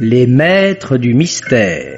Les maîtres du mystère.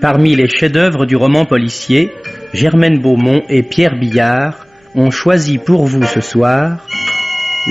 Parmi les chefs-d'œuvre du roman policier, Germaine Beaumont et Pierre Billard ont choisi pour vous ce soir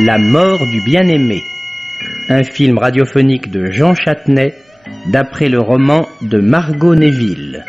La mort du bien-aimé, un film radiophonique de Jean Châtenay d'après le roman de Margot Neville,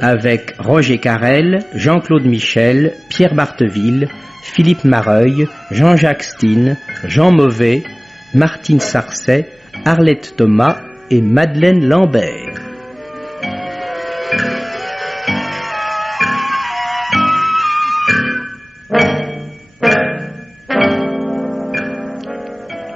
avec Roger Carrel, Jean-Claude Michel, Pierre Barteville, Philippe Mareuil, Jean-Jacques Steen, Jean Mauvais, Martine Sarcey, Arlette Thomas et Madeleine Lambert.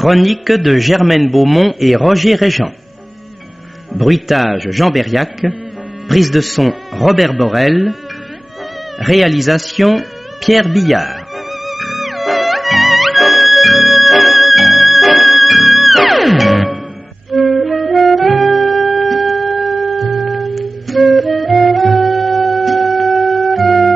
Chronique de Germaine Beaumont et Roger Régent. Bruitage Jean Berriac. Prise de son Robert Borel. Réalisation Pierre Billard.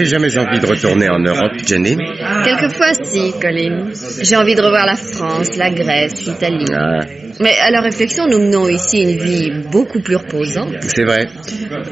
N'avez jamais envie de retourner en Europe, Jenny? Quelquefois, si, Colin. J'ai envie de revoir la France, la Grèce, l'Italie. Ah, Mais à la réflexion, nous menons ici une vie beaucoup plus reposante. c'est vrai.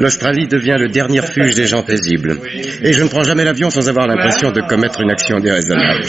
L'Australie devient le dernier refuge des gens paisibles. Et je ne prends jamais l'avion sans avoir l'impression de commettre une action déraisonnable.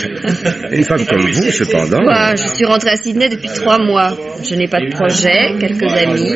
Une femme comme vous, cependant... Moi, je suis rentrée à Sydney depuis trois mois. Je n'ai pas de projet, quelques amis.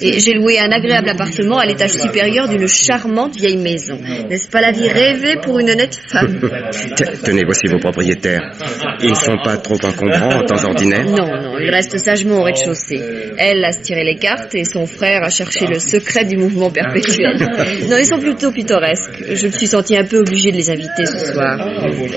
Et j'ai loué un agréable appartement à l'étage supérieur d'une charmante vieille maison. N'est-ce pas la vie rêvée pour une honnête femme? Tenez, voici vos propriétaires. Ils ne sont pas trop encombrants en temps ordinaire? Non, non, il reste au rez-de-chaussée. Elle a tiré les cartes et son frère a cherché le secret du mouvement perpétuel. Non, ils sont plutôt pittoresques. Je me suis sentie un peu obligée de les inviter ce soir.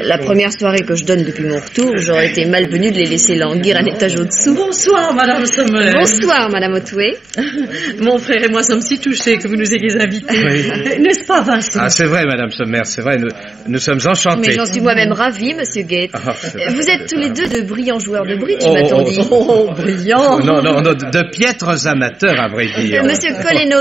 La première soirée que je donne depuis mon retour, j'aurais été malvenue de les laisser languir un étage au-dessous. Bonsoir, Madame Sommer. Bonsoir, Madame Otway. Mon frère et moi sommes si touchés que vous nous ayez invités. N'est-ce pas, Vincent? Ah, c'est vrai, Madame Sommer, c'est vrai, nous, nous sommes enchantés. Mais j'en suis moi-même ravie, Monsieur Gates. Ah. Vous êtes tous les deux de brillants joueurs de bridge, Oh, m'a-t-on oh, Non, non, non, de, de piètres amateurs, à vrai dire. Monsieur Colin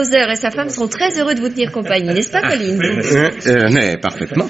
Hauser et sa femme sont très heureux de vous tenir compagnie, n'est-ce pas, Colin Euh, euh, Mais parfaitement.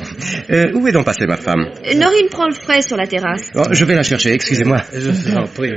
Euh, où est donc passée ma femme? Norine prend le frais sur la terrasse. Oh, Je vais la chercher, excusez-moi. Je vous en prie.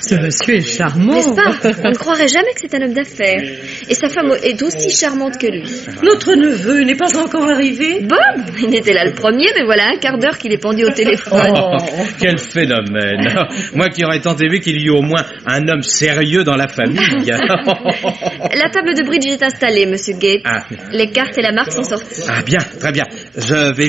Ce monsieur est charmant. N'est-ce pas? On ne croirait jamais que c'est un homme d'affaires. Et sa femme est aussi charmante que lui. Notre neveu n'est pas encore arrivé Bob Il n'était là le premier, mais voilà un quart d'heure qu'il est pendu au téléphone. Oh, quel phénomène Moi qui aurais tant aimé qu'il y eût au moins un homme sérieux dans la famille. La table de bridge est installée, Monsieur Gates. Ah. Les cartes et la marque sont sorties. ah bien, très bien. Je vais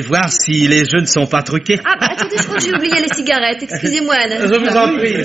voir si les jeux ne sont pas truqués. Ah, bah, attendez, je crois que j'ai oublié les cigarettes. Excusez-moi, Anna. Je vous en prie.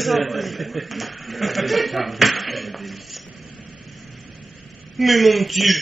Mais mon petit...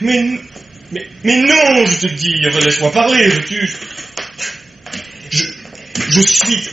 Mais... Mais, mais non, je te dis, laisse-moi parler, veux-tu? Je... Je suis...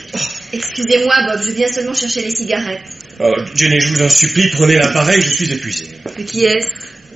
Excusez-moi, Bob, je viens seulement chercher les cigarettes. Oh, Jenny, je vous en supplie, prenez l'appareil, je suis épuisé. Mais qui est-ce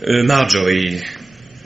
Euh, Marjorie...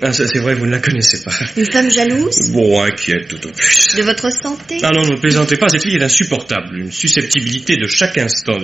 Ah, ça, c'est vrai, vous ne la connaissez pas. Une femme jalouse Bon, inquiète tout au plus. De votre santé Ah non, ne plaisantez pas, cette fille est insupportable. Une susceptibilité de chaque instant.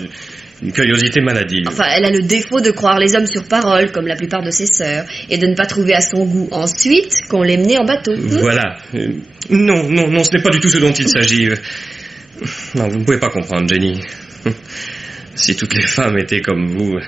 Une curiosité maladive. Enfin, elle a le défaut de croire les hommes sur parole, comme la plupart de ses sœurs, et de ne pas trouver à son goût ensuite qu'on l'ait menée en bateau. Voilà. Euh, non, non, non, ce n'est pas du tout ce dont il s'agit. Non, vous ne pouvez pas comprendre, Jenny. Si toutes les femmes étaient comme vous,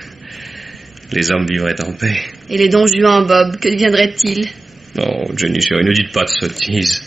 les hommes vivraient en paix. Et les dons Juan, Bob, que deviendraient-ils Non, Jenny, chérie, ne dites pas de sottises.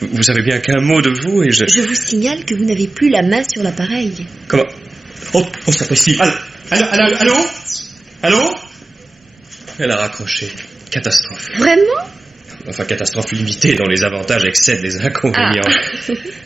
Vous, savez bien qu'un mot de vous et je... Je vous signale que vous n'avez plus la main sur l'appareil. Comment? Oh, oh, c'est possible. Allô, allô, allô? Allô? Elle a raccroché. Catastrophe. Vraiment? Enfin, catastrophe limitée dont les avantages excèdent les inconvénients.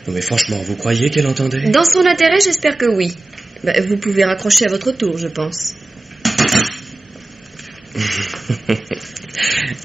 Non, mais franchement, vous croyez qu'elle entendait? Dans son intérêt, j'espère que oui. Bah, vous pouvez raccrocher à votre tour, je pense.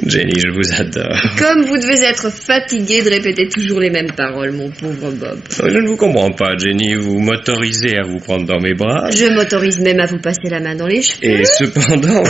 Jenny, je vous adore. Comme vous devez être fatigué de répéter toujours les mêmes paroles, mon pauvre Bob. Je ne vous comprends pas, Jenny. Vous m'autorisez à vous prendre dans mes bras. Je m'autorise même à vous passer la main dans les cheveux. Et cependant...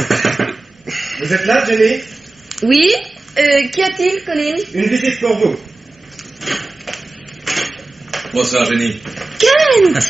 Vous êtes là, Jenny? Oui? Euh, Qu'y a-t-il, Colin Une visite pour vous. Bonsoir, Jenny. Kent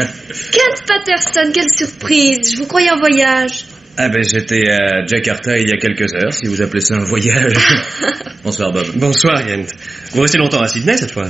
Kent Patterson, quelle surprise Je vous croyais en voyage. Ah ben j'étais à Jakarta il y a quelques heures, si vous appelez ça un voyage. Bonsoir Bob. Bonsoir, Kent. Vous restez longtemps à Sydney cette fois?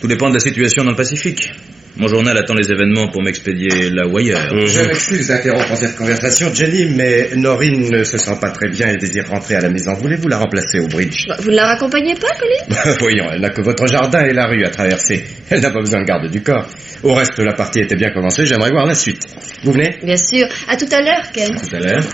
Tout dépend de la situation dans le Pacifique. Mon journal attend les événements pour m'expédier là ou ailleurs. Je m'excuse d'interrompre cette conversation, Jenny, mais Norine ne se sent pas très bien et désire rentrer à la maison. Voulez-vous la remplacer au bridge? Bah, Vous ne la raccompagnez pas, Colin Voyons, elle n'a que votre jardin et la rue à traverser. Elle n'a pas besoin de garde du corps. Au reste, la partie était bien commencée, j'aimerais voir la suite. Vous venez? Bien sûr. À tout à l'heure, Kent. Tout à l'heure.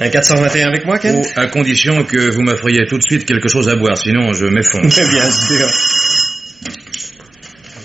Un 421 avec moi, Kent Ou à condition que vous m'offriez tout de suite quelque chose à boire, sinon je m'effondre. Bien sûr.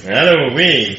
Allô, oui.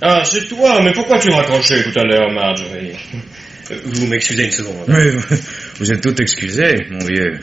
Ah, c'est toi, mais pourquoi tu raccrochais tout à l'heure, Marjorie Vous m'excusez une seconde. Oui, vous êtes tout excusé, mon vieux.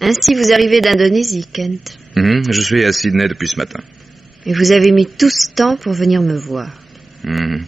Ainsi, vous arrivez d'Indonésie, Kent. Mhm, je suis à Sydney depuis ce matin. Et vous avez mis tout ce temps pour venir me voir. Mhm.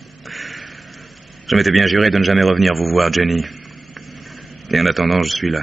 Je m'étais bien juré de ne jamais revenir vous voir, Jenny. Et en attendant, je suis là.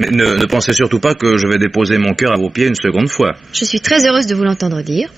Mais ne, ne pensez surtout pas que je vais déposer mon cœur à vos pieds une seconde fois. Je suis très heureuse de vous l'entendre dire.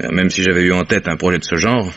Euh, Même si j'avais eu en tête un projet de ce genre,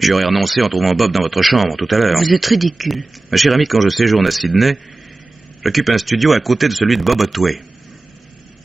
j'y aurais renoncé en trouvant Bob dans votre chambre tout à l'heure. Vous êtes ridicule. Ma chère amie, quand je séjourne à Sydney, j'occupe un studio à côté de celui de Bob Otway.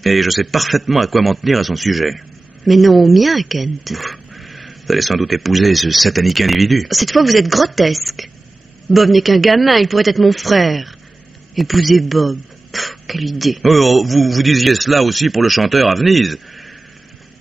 Et je sais parfaitement à quoi m'en tenir à son sujet. Mais non au mien, Kent. Vous allez sans doute épouser ce satanique individu. Cette fois, vous êtes grotesque. Bob n'est qu'un gamin, il pourrait être mon frère. Épouser Bob. Pff, quelle idée. Oh, oh, vous, vous disiez cela aussi pour le chanteur à Venise.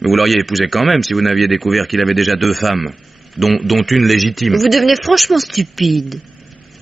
Mais vous l'auriez épousé quand même si vous n'aviez découvert qu'il avait déjà deux femmes, dont, dont une légitime. Vous devenez franchement stupide.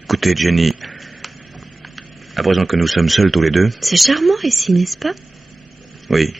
Écoutez, Jenny, à présent que nous sommes seuls tous les deux, C'est charmant ici, n'est-ce pas? Oui.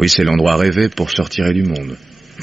Oui, c'est l'endroit rêvé pour sortir du monde.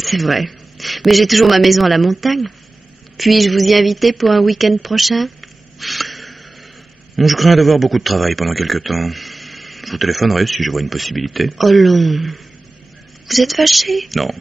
C'est vrai. Mais j'ai toujours ma maison à la montagne. Puis-je vous y inviter pour un week-end prochain? Je crains d'avoir beaucoup de travail pendant quelque temps. Je vous téléphonerai si je vois une possibilité. Oh non. Vous êtes fâché? Non.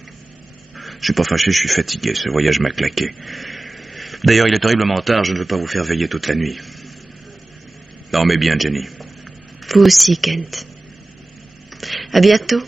Je suis pas fâché, je suis fatigué. Ce voyage m'a claqué. D'ailleurs, il est horriblement tard, je ne veux pas vous faire veiller toute la nuit. Dormez bien, Jenny. Vous aussi, Kent. À bientôt.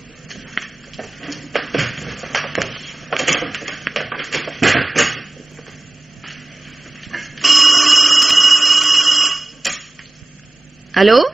Allô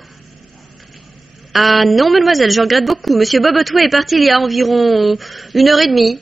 Ah non, mademoiselle, je regrette beaucoup. Monsieur Bob Otway est parti il y a environ une heure et demie.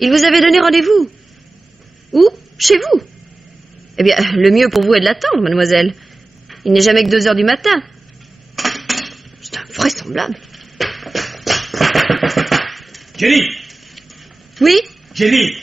Il vous avait donné rendez-vous Où Chez vous Eh bien, le mieux pour vous est de l'attendre, mademoiselle. Il n'est jamais que deux heures du matin. C'est invraisemblable. Jenny Oui Jenny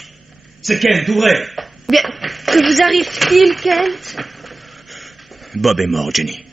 C'est Ken, ouvrez Bien, que vous arrive-t-il, Kent Bob est mort, Jenny.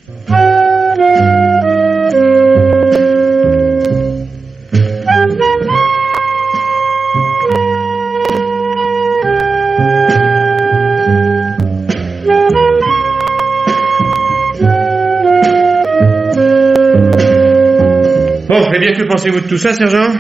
Bon, eh bien, que pensez-vous de tout ça, sergent?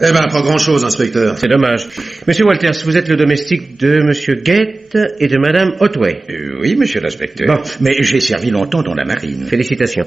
Eh ben, pas grand-chose, inspecteur. C'est dommage. Monsieur Walters, vous êtes le domestique de Monsieur Gate et de Madame Otway. Oui, monsieur l'inspecteur. Bon. Mais j'ai servi longtemps dans la marine. Félicitations.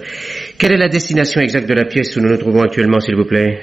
Quelle est la destination exacte de la pièce où nous nous trouvons actuellement, s'il vous plaît?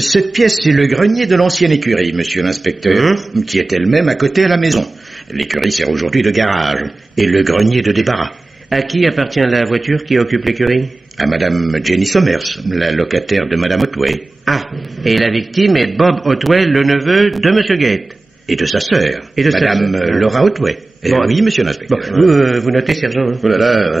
Cette pièce, c'est le grenier de l'ancienne écurie, monsieur l'inspecteur, Hum? qui est elle-même à côté à la maison. L'écurie sert aujourd'hui de garage et le grenier de débarras. À qui appartient la voiture qui occupe l'écurie? À madame Jenny Somers, la locataire de madame Otway, Ah, et la victime est Bob Otway, le neveu de Monsieur Gate. Et de sa sœur, Et de sa madame sœur. euh, Laura Otway. Eh Bon. oui, monsieur Bon, l'inspecteur. vous, euh, vous notez, sergent hein Oh là là,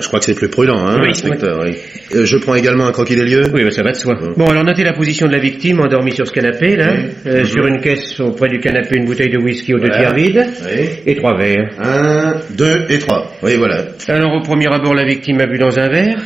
je crois que c'est plus prudent, hein, Oui, inspecteur, oui. Euh, je prends également un croquis des lieux. Oui, mais ça va de soi. Bon, alors notez la position de la victime endormie sur ce canapé, là. Euh, Sur une caisse auprès du canapé, une bouteille de whisky aux deux tiers vide Oui. et trois verres. Un, deux et trois. Oui, voilà. Alors, au premier abord, la victime a bu dans un verre.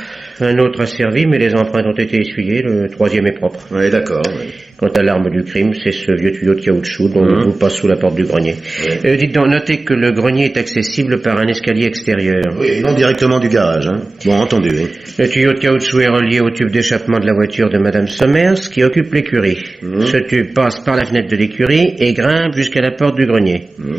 Un autre a servi, mais les empreintes ont été essuyées. Le troisième est propre. Oui, d'accord. oui. Quant à l'arme du crime, c'est ce vieux tuyau de caoutchouc dont Hum. vous passe sous la porte du grenier. Oui. Euh, dites donc, notez que le grenier est accessible par un escalier extérieur. Oui, non directement du garage. Hein. Bon, entendu. oui. Le tuyau de caoutchouc est relié au tube d'échappement de la voiture de Madame Somers qui occupe l'écurie. Mhm. Ce tube passe par la fenêtre de l'écurie et grimpe jusqu'à la porte du grenier. Mhm.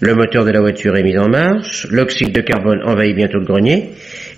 Le moteur de la voiture est mis en marche, l'oxyde de carbone envahit bientôt le grenier,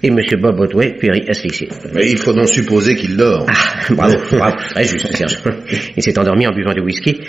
et M. Bob Otway périt asphyxié. Mais il faut donc supposer qu'il dort. Ah, bravo, bravo, très juste, Serge. Il s'est endormi en buvant du whisky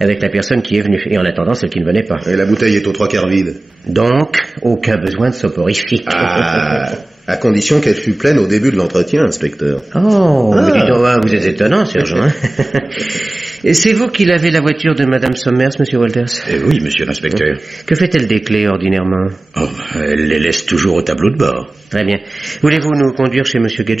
avec la personne qui est venue, et en attendant celle qui ne venait pas. Et la bouteille est aux trois quarts vide. Donc, aucun besoin de soporifique. Ah, à condition qu'elle fût pleine au début de l'entretien, inspecteur. Oh, Ah. mais dis donc, hein, vous êtes étonnant, Serge. hein. C'est vous qui lavez la voiture de Madame Sommers, Monsieur Walters Eh oui, monsieur l'inspecteur. Que fait-elle des clés ordinairement Oh, elle les laisse toujours au tableau de bord. Très bien. Voulez-vous nous conduire chez Monsieur Gage,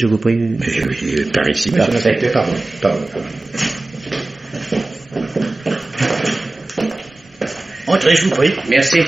je vous prie? Eh oui, par ici. Pardon, pardon, pardon. Entrez, je vous prie. Merci.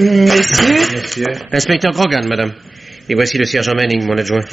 Monsieur, Inspecteur Grogan, madame. Et voici le sergent Manning, mon adjoint.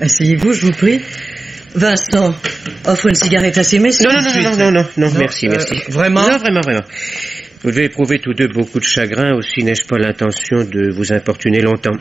asseyez-vous, je vous prie. Vincent, offre une cigarette à ces messieurs. Non, non, non, non, non, non, non, merci, euh, merci. vraiment Non, vraiment, vraiment. Vous devez éprouver tous deux beaucoup de chagrin, aussi n'ai-je pas l'intention de vous importuner longtemps.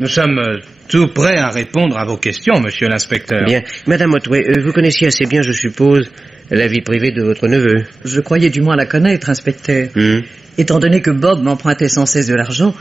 Nous sommes euh, tout prêts à répondre à vos questions, monsieur l'inspecteur. Bien. Madame Otway, euh, vous connaissiez assez bien, je suppose, la vie privée de votre neveu. Je croyais du moins la connaître, inspecteur. Hmm. Étant donné que Bob m'empruntait sans cesse de l'argent,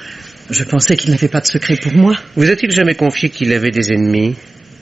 je pensais qu'il n'avait pas de secret pour moi. Vous a-t-il jamais confié qu'il avait des ennemis?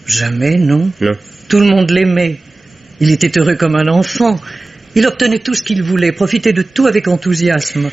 Jamais, non. Non. Tout le monde l'aimait. Il était heureux comme un enfant. Il obtenait tout ce qu'il voulait, profitait de tout avec enthousiasme.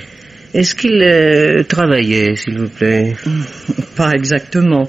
Est-ce qu'il euh, travaillait, s'il vous plaît? Pas exactement.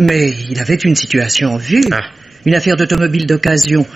Mais il avait une situation en vue. Ah. Une affaire d'automobile d'occasion,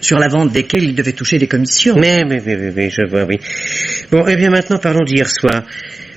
sur la vente desquelles il devait toucher des commissions. Mais, mais, mais, mais, mais, je vois, oui. Bon, eh bien maintenant, parlons d'hier soir.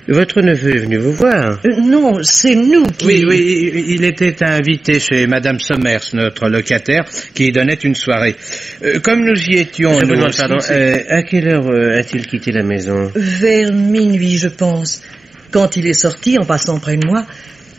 Votre neveu est venu vous voir. Euh, non, c'est nous qui... Oui, oui, il était invité chez Madame Sommers, notre locataire, qui donnait une soirée. Euh, comme nous y étions... Je vous nous demande pardon. euh, à quelle heure euh, a-t-il quitté la maison? Vers minuit, je pense. Quand il est sorti, en passant près de moi,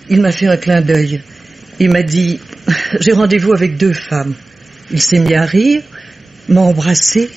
il m'a fait un clin d'œil. Il m'a dit J'ai rendez-vous avec deux femmes. Il s'est mis à rire, m'a embrassé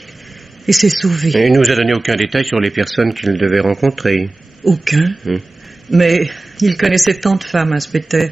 et s'est sauvé. Il nous a donné aucun détail sur les personnes qu'il devait rencontrer. Aucun. Hmm. Mais il connaissait tant de femmes, inspecteur.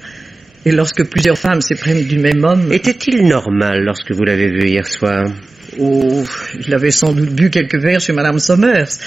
Et lorsque plusieurs femmes s'éprennent du même homme. Était-il normal lorsque vous l'avez vu hier soir? Oh, il avait sans doute bu quelques verres chez Madame Sommers.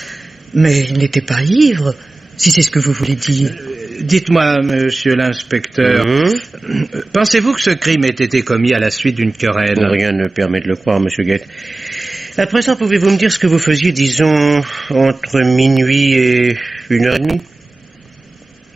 Mais il n'était pas ivre, si c'est ce que vous voulez dire. Dites-moi, monsieur l'inspecteur, euh, pensez-vous que ce crime ait été commis à la suite d'une querelle? Rien ne permet de le croire, monsieur Guette. À présent, pouvez-vous me dire ce que vous faisiez, disons, entre minuit et une heure et demie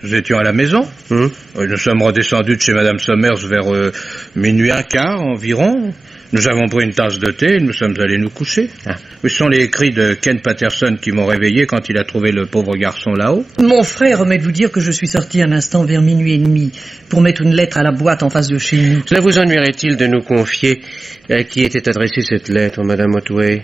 Nous étions à la maison. Hum Oui, Nous sommes redescendus de chez Madame Sommers vers euh, minuit un quart environ. Nous avons pris une tasse de thé et nous sommes allés nous coucher. Ah. Ce sont les cris de Ken Patterson qui m'ont réveillé quand il a trouvé le pauvre garçon là-haut. Mon frère remet de vous dire que je suis sorti un instant vers minuit et demi pour mettre une lettre à la boîte en face de chez nous. Cela vous ennuierait-il de nous confier à qui était adressée cette lettre, Madame Otway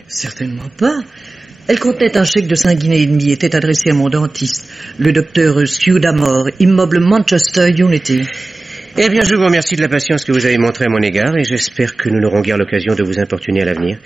Certainement pas. Elle contenait un chèque de cinq guinées et demi, était adressé à mon dentiste, le docteur Sudamore, immeuble Manchester Unity. Eh bien, je vous remercie de la patience que vous avez montrée à mon égard et j'espère que nous n'aurons guère l'occasion de vous importuner à l'avenir.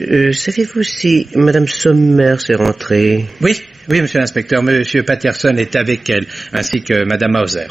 Euh, Savez-vous si Madame Sommers est rentrée? Oui, oui, monsieur l'inspecteur, monsieur Patterson est avec elle, ainsi que Madame Hauser.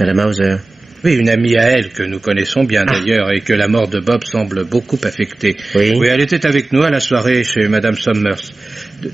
Madame Hauser Oui, une amie à elle que nous connaissons bien d'ailleurs et que la mort de Bob semble beaucoup affecter. Oui. Oui, elle était avec nous à la soirée chez Madame Sommers.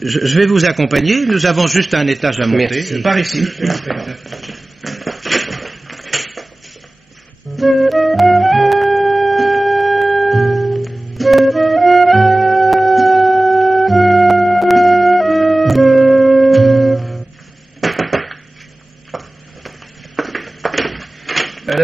Je, je vais vous accompagner, nous avons juste un étage à monter. Merci. Par ici.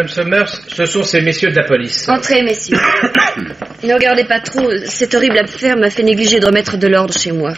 Madame Sommers, ce sont ces messieurs de la police. Entrez, messieurs. ne regardez pas trop. Cette horrible affaire m'a fait négliger de remettre de l'ordre chez moi.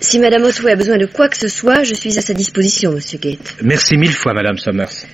Si Madame Otway a besoin de quoi que ce soit, je suis à sa disposition, Monsieur Gate. Merci mille fois, Madame Sommers.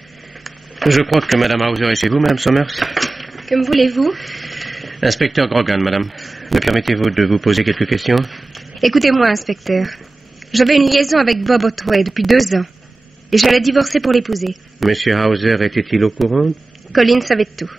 Je crois que Madame Hauser est chez vous, Madame Sommers. Comme voulez-vous Inspecteur Grogan, Madame. Me permettez-vous de vous poser quelques questions? Écoutez-moi, inspecteur. J'avais une liaison avec Bob Otway depuis deux ans. Et j'allais divorcer pour l'épouser. Monsieur Hauser était-il au courant? Colin savait tout.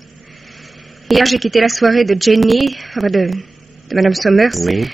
Hier, j'ai quitté la soirée de Jenny, enfin de, de Madame Sommers, Oui.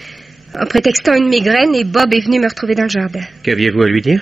en prétextant une migraine et Bob est venu me retrouver dans le jardin. Qu'aviez-vous à lui dire?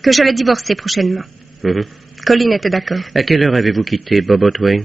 Que j'allais divorcer prochainement. Mhm. Colin était d'accord. À quelle heure avez-vous quitté Bob Otway?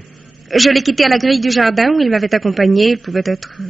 Je l'ai quitté à la grille du jardin où il m'avait accompagné. Il pouvait être euh,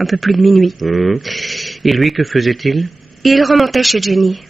un peu plus de minuit. Mhm. Et lui, que faisait-il? Il remontait chez Jenny.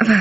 Enfin,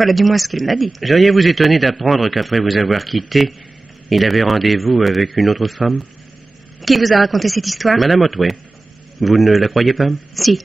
voilà du moins ce qu'il m'a dit. J'auriez vous étonné d'apprendre qu'après vous avoir quitté, il avait rendez-vous avec une autre femme Qui vous a raconté cette histoire? Madame Otway. Vous ne la croyez pas? Si.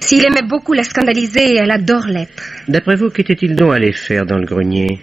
S'il aimait beaucoup la scandaliser, elle adore l'être. D'après vous, qu'était-il donc allé faire dans le grenier?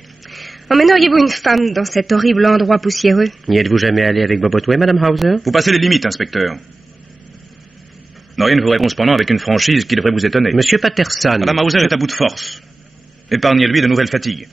Emmèneriez-vous une femme dans cet horrible endroit poussiéreux? N'y êtes-vous jamais allé avec Bob Otway, Madame Hauser? Vous passez les limites, inspecteur. Noreen vous répond cependant avec une franchise qui devrait vous étonner. Monsieur Patterson. Madame Hauser est à bout de force. Épargnez-lui de nouvelles fatigues.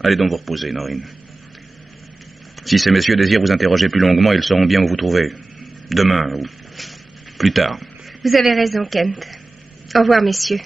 Allez donc vous reposer, Noreen. Si ces messieurs désirent vous interroger plus longuement, ils sauront bien où vous trouver. Demain ou plus tard. Vous avez raison, Kent. Au revoir, messieurs.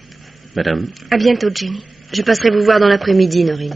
Madame. À bientôt, Jenny. Je passerai vous voir dans l'après-midi, Norine.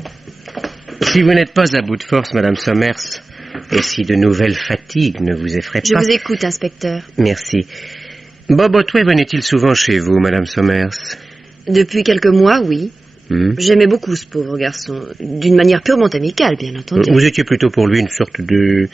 Si vous n'êtes pas à bout de force, Madame Somers, et si de nouvelles fatigues ne vous effraient Je pas... vous écoute, inspecteur. Merci. Bob Otway venait-il souvent chez vous, Madame Somers? Depuis quelques mois, oui. Hmm J'aimais beaucoup ce pauvre garçon. D'une manière purement amicale, bien entendu. Vous étiez plutôt pour lui une sorte de...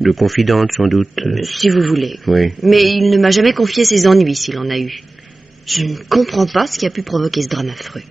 de confidente, sans doute. Si vous voulez. Oui. Mais il ne m'a jamais confié ses ennuis, s'il en a eu. Je ne comprends pas ce qui a pu provoquer ce drame affreux.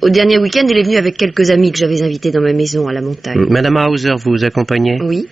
Au dernier week-end, il est venu avec quelques amis que j'avais invités dans ma maison à la montagne. Madame Hauser vous accompagnait? Oui.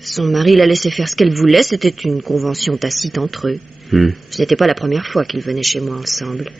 Son mari la laissait faire ce qu'elle voulait, c'était une convention tacite entre eux. Hmm. Ce n'était pas la première fois qu'ils venaient chez moi ensemble.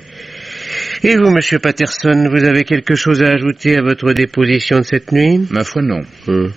Et vous, Monsieur Patterson, vous avez quelque chose à ajouter à votre déposition de cette nuit? Ma foi, non. Hmm.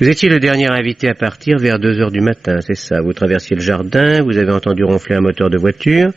Vous étiez le dernier invité à partir vers deux heures du matin, c'est ça. Vous traversiez le jardin, vous avez entendu ronfler un moteur de voiture.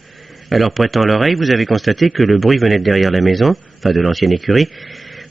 Alors, prêtant l'oreille, vous avez constaté que le bruit venait de derrière la maison, enfin de l'ancienne écurie,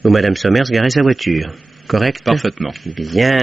où Madame Somers garait sa voiture. Correct? Parfaitement. Bien.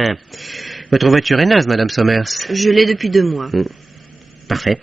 Votre voiture est neuve, Madame Somers. Je l'ai depuis deux mois. Hmm. Parfait.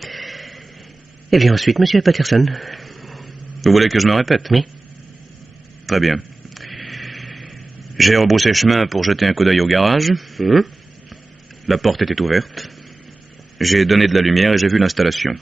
Et bien ensuite, Monsieur Patterson. Vous voulez que je me répète Oui. Très bien. J'ai rebroussé chemin pour jeter un coup d'œil au garage. Hmm. La porte était ouverte. J'ai donné de la lumière et j'ai vu l'installation.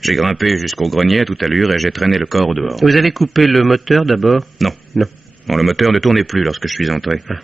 J'ai grimpé jusqu'au grenier à toute allure et j'ai traîné le corps au dehors. Vous avez coupé le moteur d'abord Non. Non. Non, le moteur ne tournait plus lorsque je suis entré. Ah.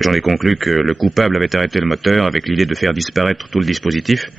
J'en ai conclu que le coupable avait arrêté le moteur avec l'idée de faire disparaître tout le dispositif.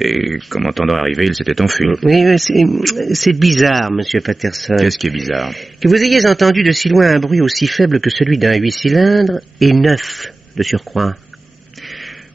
Et comme entendant arriver, il s'était enfui. Oui, mais c'est bizarre, Monsieur Patterson. Qu'est-ce qui est bizarre Que vous ayez entendu de si loin un bruit aussi faible que celui d'un huit cylindres et neuf de surcroît.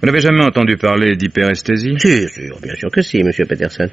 Vous n'avez jamais entendu parler d'hyperesthésie? Si, sûr, bien sûr que si, Monsieur Patterson.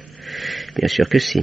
Bien sûr que si.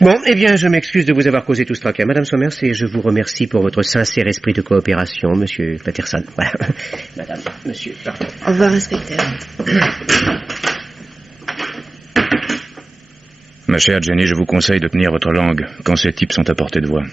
Bon, eh bien, je m'excuse de vous avoir causé tout ce tracas, Madame Somers, et je vous remercie pour votre sincère esprit de coopération, Monsieur Patterson. Voilà. Madame, Monsieur, pardon. Au revoir, inspecteur. Ma chère Jenny, je vous conseille de tenir votre langue quand ces types sont à portée de voix.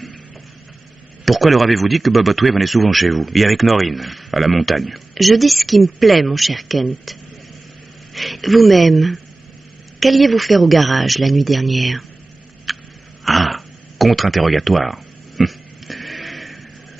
Pourquoi leur avez-vous dit que Bob Otway venait souvent chez vous Et avec Noreen, à la montagne? Je dis ce qui me plaît, mon cher Kent. Vous-même, qu'alliez-vous faire au garage la nuit dernière? Ah, contre-interrogatoire. Hum.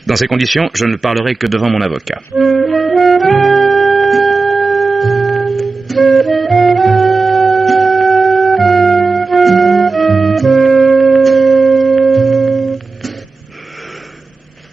Dans ces conditions, je ne parlerai que devant mon avocat.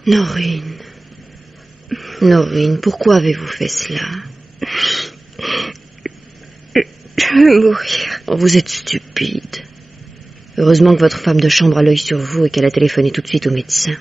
Norine. Norine, pourquoi avez-vous fait cela? Je veux mourir. Vous êtes stupide. Heureusement que votre femme de chambre a l'œil sur vous et qu'elle a téléphoné tout de suite au médecin.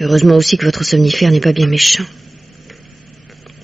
Heureusement aussi que votre somnifère n'est pas bien méchant.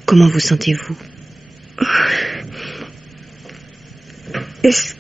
Comment vous sentez-vous? Est-ce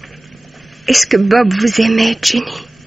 est-ce que Bob vous aimait, Jenny?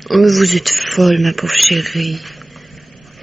Mais vous êtes folle, ma pauvre chérie.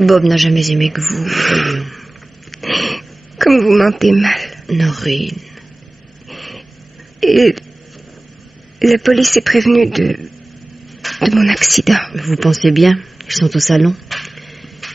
Bob n'a jamais aimé que vous, voyons. Comme vous mentez mal. Norine. Et la police est prévenue de de mon accident. Vous pensez bien Ils sont au salon.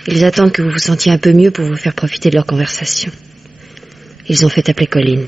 Ils attendent que vous vous sentiez un peu mieux pour vous faire profiter de leur conversation. Ils ont fait appeler Colline.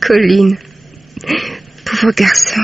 Colline. Pauvre garçon.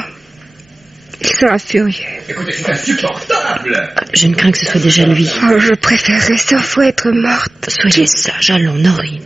Il sera furieux. Écoutez, c'est insupportable Je ne crains que ce soit déjà lui. Oh, je préférerais cent fois être morte. Soyez sage, allons, Norine.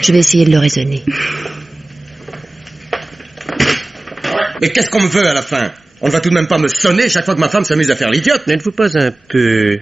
Je vais essayer de le raisonner. Mais qu'est-ce qu'on me veut à la fin? On ne va tout de même pas me sonner chaque fois que ma femme s'amuse à faire l'idiote. N'êtes-vous pas un peu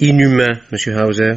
inhumain, Monsieur Hauser?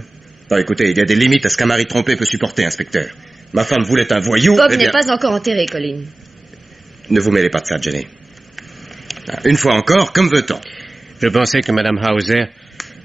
Non, écoutez, il y a des limites à ce qu'un mari trompé peut supporter, inspecteur. Ma femme voulait un voyou. Bob eh bien... n'est pas encore enterré, Colline. Ne vous mêlez pas de ça, Jenny. Une fois encore, comme veut-on. Je pensais que Madame Hauser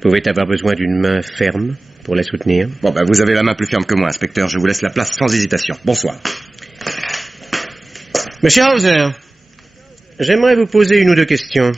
pouvait avoir besoin d'une main ferme pour la soutenir. Bon, ben, vous avez la main plus ferme que moi, inspecteur. Je vous laisse la place sans hésitation. Bonsoir. Monsieur Hauser, j'aimerais vous poser une ou deux questions.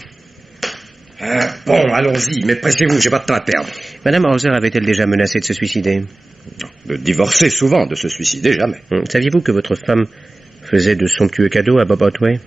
Ah, bon, allons-y, mais pressez-vous, j'ai pas de temps à perdre. Madame Hauser avait-elle déjà menacé de se suicider? De divorcer souvent, de se suicider jamais. Hum, Saviez-vous que votre femme faisait de somptueux cadeaux à Bob Otway?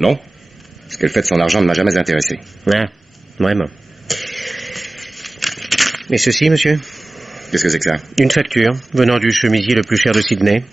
Non. Ce qu'elle fait de son argent ne m'a jamais intéressé. Ah, vraiment. Et ceci, monsieur? Qu'est-ce que c'est que ça? Une facture venant du chemisier le plus cher de Sydney.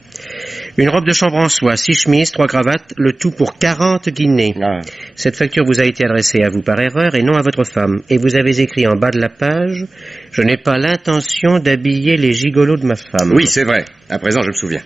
Une robe de chambre en soie, six chemises, trois cravates, le tout pour 40 guinées. Ah. Cette facture vous a été adressée à vous par erreur et non à votre femme. Et vous avez écrit en bas de la page Je n'ai pas l'intention d'habiller les gigolos de ma femme. Oui, c'est vrai. À présent, je me souviens.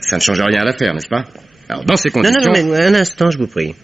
Ça ne change rien à l'affaire, n'est-ce pas? Alors, dans ces Non, conditions... non, non, mais un instant, je vous prie.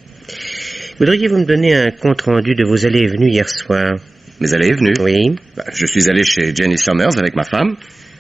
Voudriez-vous me donner un compte-rendu de vos allées et venues hier soir? Mais elle est venue. Oui. Bah, je suis allé chez Jenny Summers avec ma femme.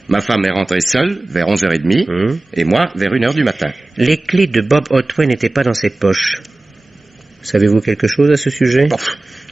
Ma femme est rentrée seule vers 11h30 Hum. et moi vers 1h du matin. Les clés de Bob Otway n'étaient pas dans ses poches. Savez-vous quelque chose à ce sujet? Bon,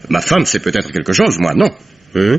ma femme, c'est peut-être quelque chose, moi non. Hum.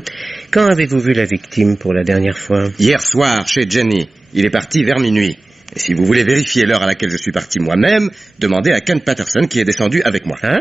Quand avez-vous vu la victime pour la dernière fois? Hier soir, chez Jenny, il est parti vers minuit. Et si vous voulez vérifier l'heure à laquelle je suis parti moi-même, demandez à Ken Patterson qui est descendu avec moi. Hein?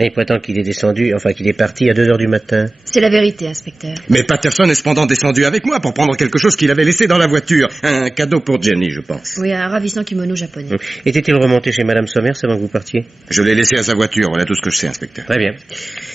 Et il prétend qu'il est descendu, enfin qu'il est parti à 2 heures du matin. C'est la vérité, inspecteur. Mais Patterson est cependant descendu avec moi pour prendre quelque chose qu'il avait laissé dans la voiture. Un cadeau pour Jenny, je pense. Oui, un ravissant kimono japonais. Hum. Était-il remonté chez Madame Sommers avant que vous partiez? Je l'ai laissé à sa voiture, voilà tout ce que je sais, inspecteur. Très bien.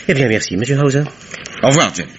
Eh bien, merci. Monsieur Hauser Au revoir, Jenny.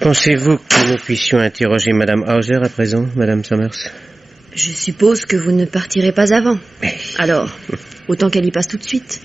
Pensez-vous que nous puissions interroger Madame Hauser à présent, Madame Sommers? Je suppose que vous ne partirez pas avant. Alors, autant qu'elle y passe tout de suite.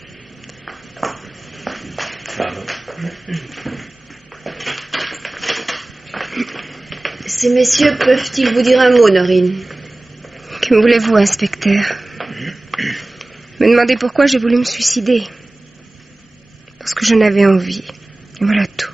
Ces messieurs peuvent-ils vous dire un mot, Norine? Que voulez-vous, inspecteur? Me demandez pourquoi j'ai voulu me suicider. Parce que j'en avais envie. Et voilà tout.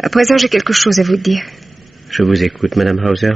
À présent, j'ai quelque chose à vous dire. Je vous écoute, Madame Hauser.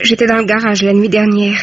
J'étais dans le garage la nuit dernière,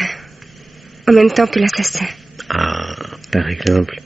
en même temps que l'assassin. Ah, par exemple.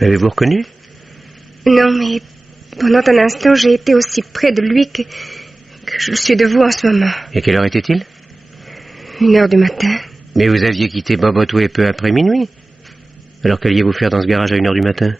L'avez-vous reconnu? Non, mais pendant un instant, j'ai été aussi près de lui que, que je le suis de vous en ce moment. Et quelle heure était-il? Une heure du matin. Mais vous aviez quitté Bob Otway peu après minuit. Alors qu'alliez-vous faire dans ce garage à une heure du matin?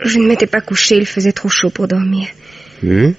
Je ne m'étais pas couché, il faisait trop chaud pour dormir. Hum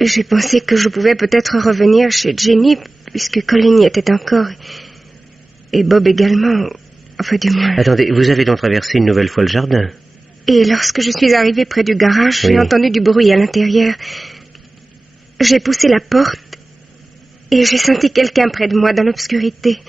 J'ai pensé que je pouvais peut-être revenir chez Jenny, puisque Colin y était encore. Et Bob également. Enfin, du moins. Attendez, vous avez donc traversé une nouvelle fois le jardin Et lorsque je suis arrivée près du garage, Oui. j'ai entendu du bruit à l'intérieur. J'ai poussé la porte et j'ai senti quelqu'un près de moi dans l'obscurité.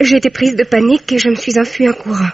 J'ai été prise de panique et je me suis enfuie en courant.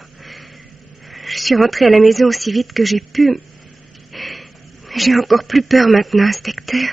Je suis rentrée à la maison aussi vite que j'ai pu. Mais j'ai encore plus peur maintenant, inspecteur.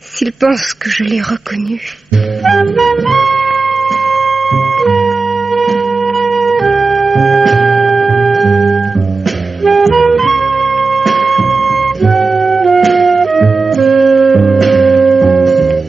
S'il pense que je l'ai reconnu.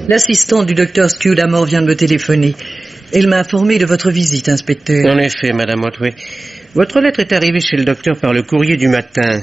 L'assistante du docteur Scudamore vient de me téléphoner. Elle m'a informé de votre visite, inspecteur. En effet, Madame Otway. Votre lettre est arrivée chez le docteur par le courrier du matin.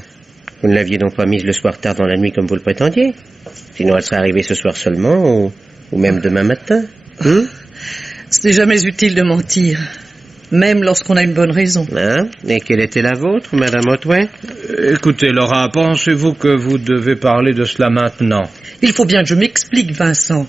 Vous ne l'aviez donc pas mise le soir tard dans la nuit comme vous le prétendiez Sinon, elle serait arrivée ce soir seulement, ou, ou même demain matin. Ce n'est jamais utile de mentir, même lorsqu'on a une bonne raison. Hein? Et quelle était la vôtre, Madame Otway Écoutez, Laura, pensez-vous que vous devez parler de cela maintenant? Il faut bien que je m'explique, Vincent.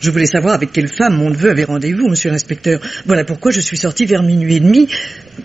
Je voulais savoir avec quelle femme mon neveu avait rendez-vous, monsieur l'inspecteur. Voilà pourquoi je suis sortie vers minuit et demi,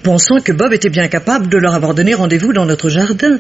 pensant que Bob était bien capable de leur avoir donné rendez-vous dans notre jardin.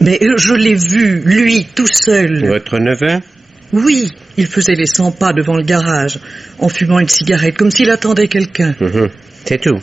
Mais je l'ai vu, lui, tout seul. Votre neveu? Oui, il faisait les 100 pas devant le garage, en fumant une cigarette, comme s'il attendait quelqu'un. Mhm. C'est tout.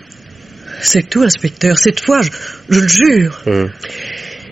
C'est tout, inspecteur. Cette fois, je, je le jure. Mhm.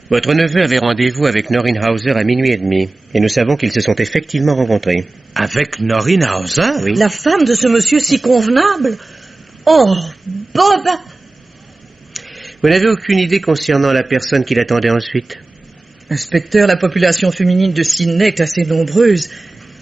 Votre neveu avait rendez-vous avec Norrin Hauser à minuit et demi, et nous savons qu'ils se sont effectivement rencontrés. Avec Norrin Hauser Oui. La femme de ce monsieur si convenable Oh, Bob Vous n'avez aucune idée concernant la personne qui l'attendait ensuite? Inspecteur, la population féminine de Sydney est assez nombreuse.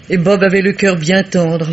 Et Bob avait le cœur bien tendre.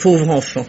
Pauvre enfant.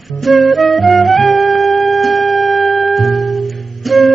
Voilà,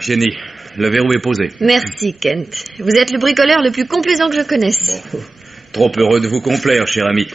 Jenny. Le verrou est posé. Merci, Kent. Vous êtes le bricoleur le plus complaisant que je connaisse. Trop heureux de vous complaire, cher ami.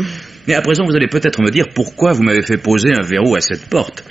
Mais à présent, vous allez peut-être me dire pourquoi vous m'avez fait poser un verrou à cette porte.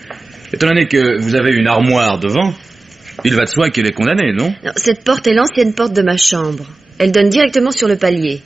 Étant donné que vous avez une armoire devant, il va de soi qu'elle est condamnée, non? Cette porte est l'ancienne porte de ma chambre. Elle donne directement sur le palier.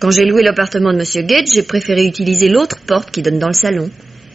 Quand j'ai loué l'appartement de Monsieur Gage, j'ai préféré utiliser l'autre porte qui donne dans le salon.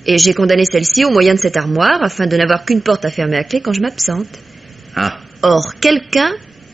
Et j'ai condamné celle-ci au moyen de cette armoire afin de n'avoir qu'une porte à fermer à clé quand je m'absente. Ah, Or, quelqu'un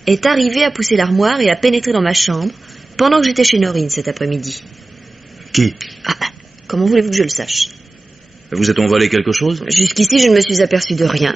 est arrivé à pousser l'armoire et à pénétrer dans ma chambre pendant que j'étais chez Norine cet après-midi. qui? Comment voulez-vous que je le sache? Vous êtes envolé quelque chose? Jusqu'ici, je ne me suis aperçu de rien.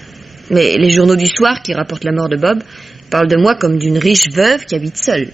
Mais les journaux du soir qui rapportent la mort de Bob parlent de moi comme d'une riche veuve qui habite seule.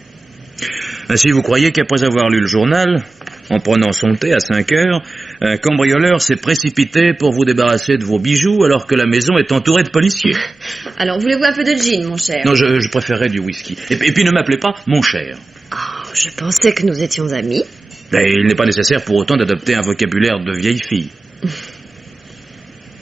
Ainsi, vous croyez qu'après avoir lu le journal, en prenant son thé à 5 heures, un cambrioleur s'est précipité pour vous débarrasser de vos bijoux alors que la maison est entourée de policiers Alors, voulez-vous un peu de gin, mon cher? Non, je, je préférerais du whisky. Et, puis- et puis ne m'appelez pas mon cher. Oh, Je pensais que nous étions amis. Mais il n'est pas nécessaire pour autant d'adopter un vocabulaire de vieille fille.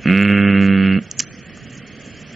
Hmm.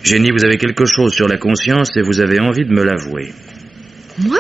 Jenny, vous avez quelque chose sur la conscience et vous avez envie de me l'avouer. Moi?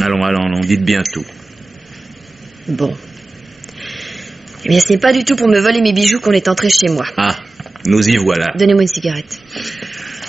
Allons, allons, allons, dites bien tout. Bon. Eh bien, ce n'est pas du tout pour me voler mes bijoux qu'on est entré chez moi. Ah, nous y voilà. Donnez-moi une cigarette.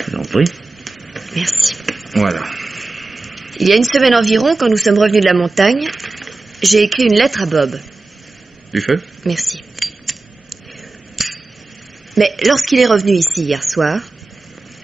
Je vous en prie. Merci. Voilà. Il y a une semaine environ, quand nous sommes revenus de la montagne, j'ai écrit une lettre à Bob. Du feu? Merci. Mais lorsqu'il est revenu ici hier soir,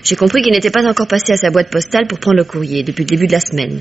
j'ai compris qu'il n'était pas encore passé à sa boîte postale pour prendre le courrier depuis le début de la semaine.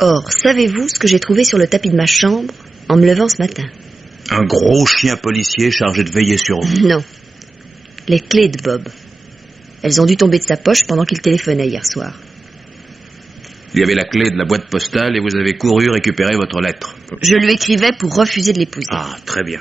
Or, savez-vous ce que j'ai trouvé sur le tapis de ma chambre en me levant ce matin? Un gros chien policier chargé de veiller sur vous. Non. Les clés de Bob. Elles ont dû tomber de sa poche pendant qu'il téléphonait hier soir. Il y avait la clé de la boîte postale et vous avez couru récupérer votre lettre. Je lui écrivais pour refuser de l'épouser. Ah, très bien.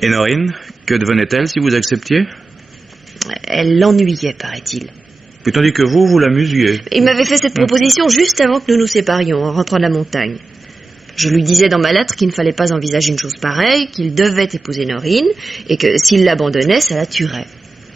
Et Norine, que devenait-elle si vous acceptiez? Elle l'ennuyait, paraît-il. Puis tandis que vous, vous l'amusiez. Il m'avait fait cette proposition juste avant que nous nous séparions, en rentrant de la montagne. Je lui disais dans ma lettre qu'il ne fallait pas envisager une chose pareille, qu'il devait épouser Norine, et que s'il l'abandonnait, ça la tuerait.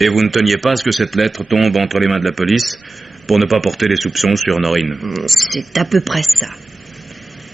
Et vous ne teniez pas à ce que cette lettre tombe entre les mains de la police pour ne pas porter les soupçons sur Norine? C'est à peu près ça.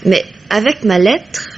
Mais avec ma lettre,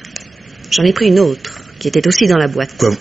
j'en ai pris une autre, qui était aussi dans la boîte. Quoi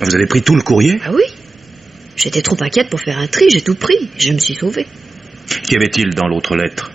Vous avez pris tout le courrier Ah oui J'étais trop inquiète pour faire un tri, j'ai tout pris, je me suis sauvée. Qu'y avait-il dans l'autre lettre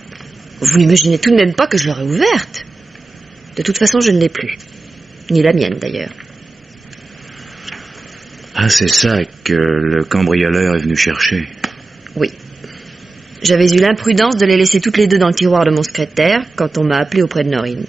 Vous n'imaginez tout de même pas que je l'aurais ouverte. De toute façon, je ne l'ai plus. Ni la mienne, d'ailleurs. Ah, c'est ça que le cambrioleur est venu chercher. Oui. J'avais eu l'imprudence de les laisser toutes les deux dans le tiroir de mon secrétaire quand on m'a appelé auprès de Norine.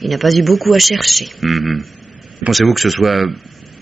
Il n'a pas eu beaucoup à chercher. Mhm. Pensez-vous que ce soit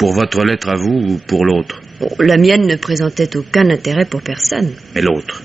pour votre lettre à vous ou pour l'autre la mienne ne présentait aucun intérêt pour personne. Et l'autre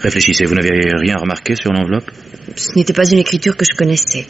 Réfléchissez, vous n'avez rien remarqué sur l'enveloppe Ce n'était pas une écriture que je connaissais.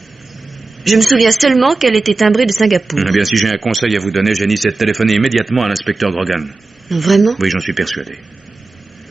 Je me souviens seulement qu'elle était timbrée de Singapour. Eh bien, si j'ai un conseil à vous donner, Jenny, c'est de téléphoner immédiatement à l'inspecteur Grogan. Non, vraiment? Oui, j'en suis persuadé.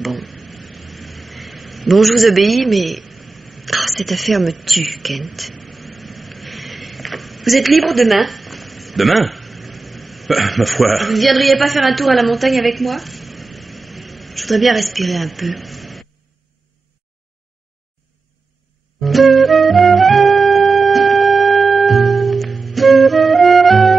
Bon. Bon, je vous obéis, mais... Ah, cette affaire me tue, Kent. Vous êtes libre demain? Demain? Bah, Ma foi, Vous ne viendriez pas faire un tour à la montagne avec moi? Je voudrais bien respirer un peu.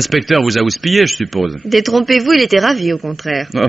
l'inspecteur vous a houspillé, je suppose. Détrompez-vous, il était ravi, au contraire. Oh,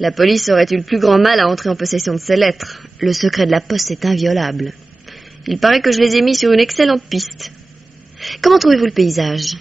La police aurait eu le plus grand mal à entrer en possession de ces lettres. Le secret de la poste est inviolable. Il paraît que je les ai mis sur une excellente piste. Comment trouvez-vous le paysage?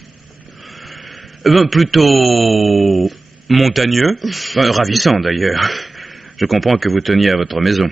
Eh ben, plutôt montagneux, Euh, ravissant d'ailleurs. Je comprends que vous teniez à votre maison.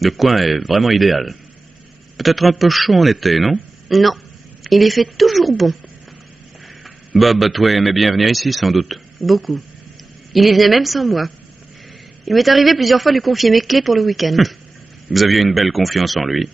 Le coin est vraiment idéal. Peut-être un peu chaud en été, non? Non, il est fait toujours bon. Bob Batway aimait bien venir ici, sans doute. Beaucoup. Il y venait même sans moi. Il m'est arrivé plusieurs fois de lui confier mes clés pour le week-end. Vous aviez une belle confiance en lui.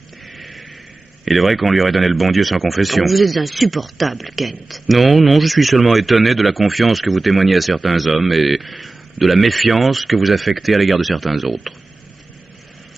Il est vrai qu'on lui aurait donné le bon Dieu sans confession. Vous êtes insupportable, Kent. Non, non, je suis seulement étonné de la confiance que vous témoignez à certains hommes et de la méfiance que vous affectez à l'égard de certains autres.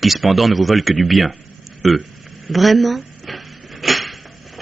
Qui cependant ne vous veulent que du bien, eux. Vraiment?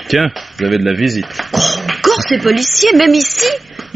Tiens, vous avez de la visite. Encore ces policiers, même ici?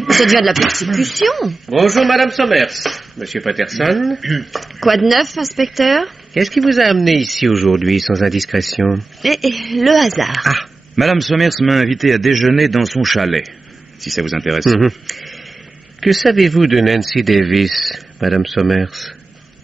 Ça devient de la persécution. Bonjour, Madame Somers. Monsieur Patterson. Quoi de neuf, inspecteur? Qu'est-ce qui vous a amené ici aujourd'hui, sans indiscrétion Eh, eh, Le hasard. Ah, Madame Somers m'a invité à déjeuner dans son chalet, si ça vous intéresse. Mhm. Que savez-vous de Nancy Davis, Madame Somers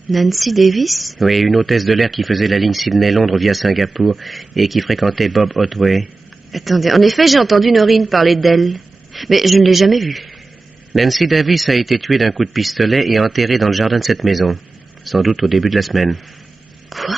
Nancy Davis Oui, une hôtesse de l'air qui faisait la ligne Sydney-Londres via Singapour et qui fréquentait Bob Otway. Attendez, en effet, j'ai entendu Norine parler d'elle. Mais je ne l'ai jamais vue. Nancy Davis a été tuée d'un coup de pistolet et enterrée dans le jardin de cette maison. Sans doute au début de la semaine. Quoi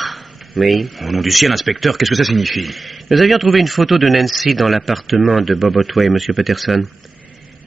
Oui. Au nom du ciel, inspecteur, qu'est-ce que ça signifie Nous avions trouvé une photo de Nancy dans l'appartement de Bob Otway, Monsieur Peterson.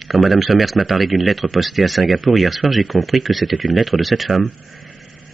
Quand Madame Somers m'a parlé d'une lettre postée à Singapour hier soir, j'ai compris que c'était une lettre de cette femme.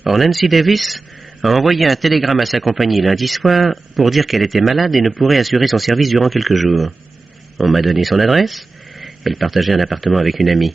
Or, Nancy Davis a envoyé un télégramme à sa compagnie lundi soir pour dire qu'elle était malade et ne pourrait assurer son service durant quelques jours. On m'a donné son adresse. Elle partageait un appartement avec une amie.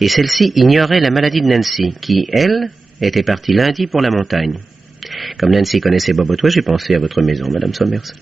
Et celle-ci ignorait la maladie de Nancy, qui, elle, était partie lundi pour la montagne. Comme Nancy connaissait Bob Otway, j'ai pensé à votre maison, Madame Somers.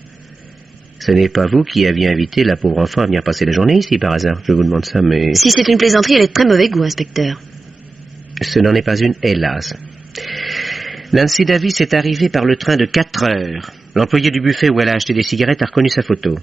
Ce n'est pas vous qui aviez invité la pauvre enfant à venir passer la journée ici, par hasard. Je vous demande ça, mais... Si c'est une plaisanterie, elle est de très mauvais goût, inspecteur. Ce n'en est pas une, hélas. Nancy Davis est arrivée par le train de 4 heures. L'employé du buffet où elle a acheté des cigarettes a reconnu sa photo.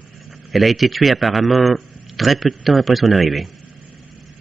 Elle a été tuée apparemment très peu de temps après son arrivée.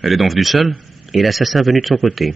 Elle est donc venue seule? Et l'assassin venu de son côté.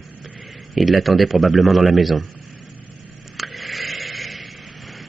Il l'attendait probablement dans la maison.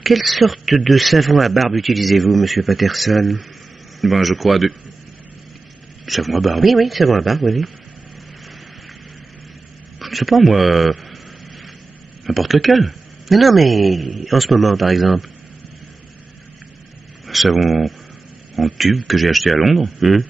Quelle sorte de savon à barbe utilisez-vous, monsieur Patterson? Ben, je crois du... Savon à barbe Oui, oui, savon à barbe, oui. Je ne sais pas, moi... N'importe lequel. Non, non, mais en ce moment, par exemple. Un savon en tube que j'ai acheté à Londres. Hmm.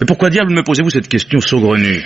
Mais pourquoi diable me posez-vous cette question saugrenue?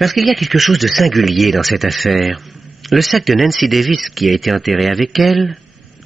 Parce qu'il y a quelque chose de singulier dans cette affaire. Le sac de Nancy Davis qui a été enterré avec elle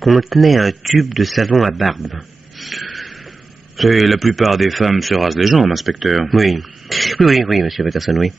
contenait un tube de savon à barbe. Savez, la plupart des femmes se rasent les jambes, inspecteur. Oui. Oui, oui, oui, monsieur Patterson, oui.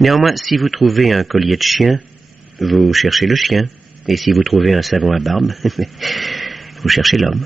Néanmoins, si vous trouvez un collier de chien, vous cherchez le chien. Et si vous trouvez un savon à barbe, vous cherchez l'homme.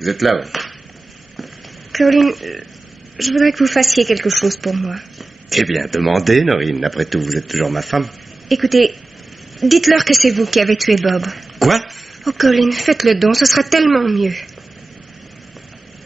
Vous, êtes là, ouais. Caroline, euh, je voudrais que vous fassiez quelque chose pour moi. Eh bien, demandez, Norine. Après tout, vous êtes toujours ma femme. Écoutez, dites-leur que c'est vous qui avez tué Bob. Quoi? Oh, Caroline, faites le don, ce sera tellement mieux.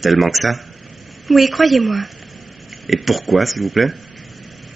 Tellement que ça? Oui, croyez-moi. Et pourquoi, s'il vous plaît?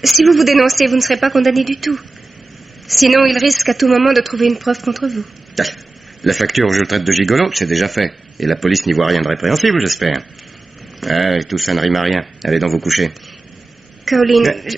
Si vous vous dénoncez, vous ne serez pas condamné du tout. Sinon, il risque à tout moment de trouver une preuve contre vous. Ah, La facture où je le traite de gigolo, c'est déjà fait. Et la police n'y voit rien de répréhensible, j'espère. Ah, et tout ça ne rime à rien. Allez donc vous coucher. Caroline, Mais- je-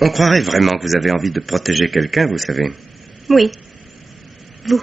On croirait vraiment que vous avez envie de protéger quelqu'un, vous savez. oui. Vous.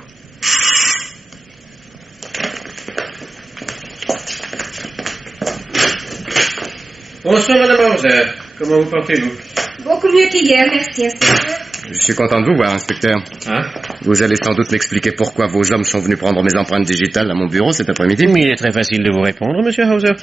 Bonsoir, madame Hauser. Comment vous portez-vous? Beaucoup mieux qu'hier, merci. Je suis content de vous voir, inspecteur. Hein? Vous allez sans doute m'expliquer pourquoi vos hommes sont venus prendre mes empreintes digitales à mon bureau cet après-midi. Mais il est très facile de vous répondre, monsieur Hauser.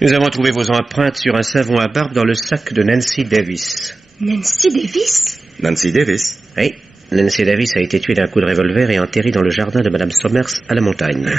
Nous avons trouvé vos empreintes sur un savon à barbe dans le sac de Nancy Davis. Nancy Davis? Nancy Davis. Oui, Nancy Davis a été tuée d'un coup de revolver et enterrée dans le jardin de madame Somers à la montagne.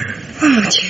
Oh mon Dieu.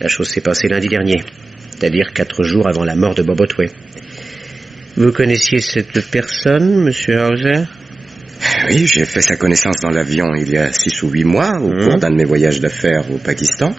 La chose s'est passée lundi dernier, c'est-à-dire quatre jours avant la mort de Bob Otway. Vous connaissiez cette personne, monsieur Hauser? Oui, j'ai fait sa connaissance dans l'avion il y a six ou huit mois, au Mhm. cours d'un de mes voyages d'affaires au Pakistan.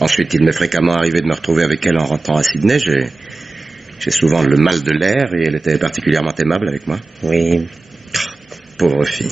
Ensuite, il m'est fréquemment arrivé de me retrouver avec elle en rentrant à Sydney. J'ai, j'ai souvent le mal de l'air et elle était particulièrement aimable avec moi. Oui. Pauvre fille.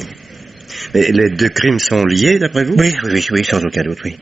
Mais les deux crimes sont liés, d'après vous? Oui, oui, oui, sans aucun doute, oui.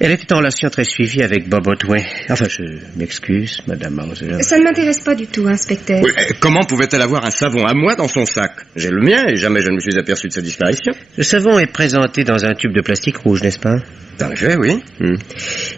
Elle était en relation très suivie avec Bob Otway. Enfin, je m'excuse, Madame Mauser. Ça ne m'intéresse pas du tout, inspecteur. Oui, comment pouvait-elle avoir un savon à moi dans son sac? J'ai le mien et jamais je ne me suis aperçu de sa disparition. Le savon est présenté dans un tube de plastique rouge, n'est-ce pas? En effet, oui. Hmm.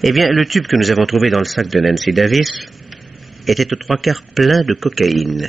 Eh bien, le tube que nous avons trouvé dans le sac de Nancy Davis était aux trois quarts plein de cocaïne.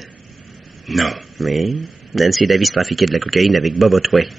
Non. Oui. Nancy Davis trafiquait de la cocaïne avec Bob Otway.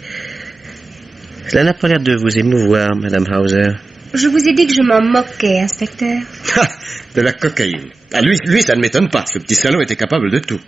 Cela n'a pas l'air de vous émouvoir, Madame Hauser. Je vous ai dit que je m'en moquais, inspecteur. de la cocaïne. Ah, lui, lui, ça ne m'étonne pas. Ce petit salaud était capable de tout.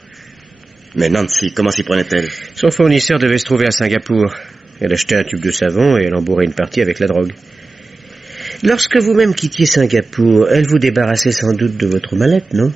Mais Nancy, comment s'y prenait-elle? Son fournisseur devait se trouver à Singapour. Elle achetait un tube de savon et elle embourrait une partie avec la drogue. Lorsque vous-même quittiez Singapour, elle vous débarrassait sans doute de votre mallette, non?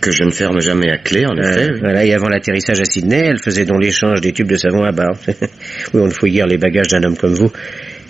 Que je ne ferme jamais à clé, en effet. Ah, voilà, et avant l'atterrissage à Sydney, elle faisait donc l'échange des tubes de savon à bord. oui, on ne fouille guère les bagages d'un homme comme vous,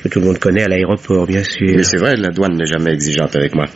que tout le monde connaît à l'aéroport, bien sûr. Mais c'est vrai, la douane n'est jamais exigeante avec moi.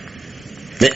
Mais,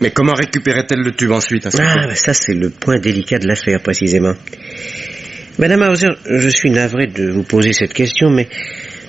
mais comment récupérait-elle le tube ensuite Ah, ça c'est le point délicat de l'affaire, précisément. Madame Hauser, je suis navré de vous poser cette question, mais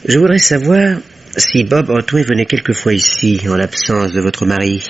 je voudrais savoir si Bob Otway venait quelquefois ici, en l'absence de votre mari.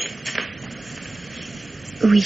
Oui.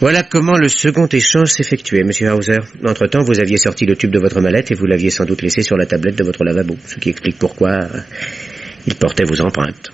Voilà comment le second échange s'effectuait, Monsieur Hauser. Entre-temps, vous aviez sorti le tube de votre mallette et vous l'aviez sans doute laissé sur la tablette de votre lavabo, ce qui explique pourquoi euh, il portait vos empreintes.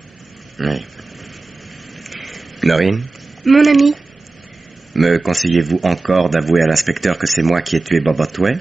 Oui. Norine Mon ami, Me conseillez-vous encore d'avouer à l'inspecteur que c'est moi qui ai tué Bob Otway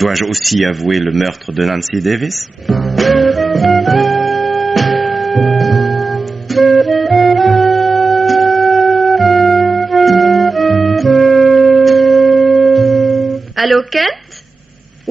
Dois-je aussi avouer le meurtre de Nancy Davis?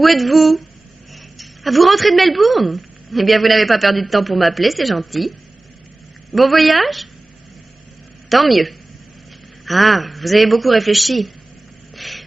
Êtes-vous? Ah, Vous rentrez de Melbourne? Eh bien, vous n'avez pas perdu de temps pour m'appeler, c'est gentil. Bon voyage? Tant mieux. Ah, vous avez beaucoup réfléchi.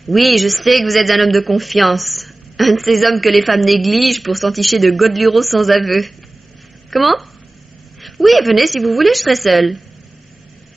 Oui, je sais que vous êtes un homme de confiance. Un de ces hommes que les femmes négligent pour s'enticher de Godeluro sans aveu. Comment? Oui, venez si vous voulez, je serai seule.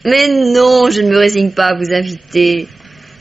Mais non, je ne me résigne pas à vous inviter.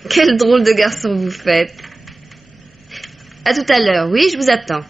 Quel drôle de garçon vous faites. À tout à l'heure, oui, je vous attends.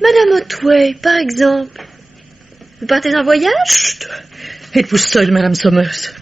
Madame Otway, par exemple. Vous partez en voyage? Êtes-vous seule, Madame Somers?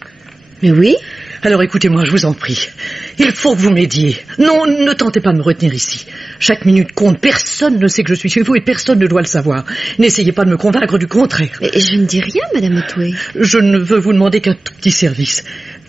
Mais oui. Alors écoutez-moi, je vous en prie. Il faut que vous m'aidiez. Non, ne tentez pas de me retenir ici. Chaque minute compte. Personne ne sait que je suis chez vous et personne ne doit le savoir. N'essayez pas de me convaincre du contraire. Mais je ne dis rien, Madame Otway. Je ne veux vous demander qu'un tout petit service.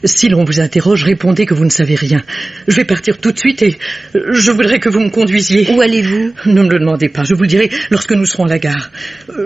Si l'on vous interroge, répondez que vous ne savez rien. Je vais partir tout de suite et je voudrais que vous me conduisiez. Où allez-vous? Ne me le demandez pas, je vous le dirai lorsque nous serons à la gare.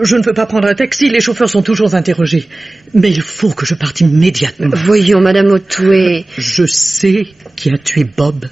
Je ne peux pas prendre un taxi, les chauffeurs sont toujours interrogés. Mais il faut que je parte immédiatement. Voyons, Madame Otway. Je sais qui a tué Bob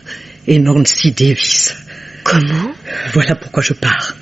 et Nancy Davis. Comment Voilà pourquoi je pars.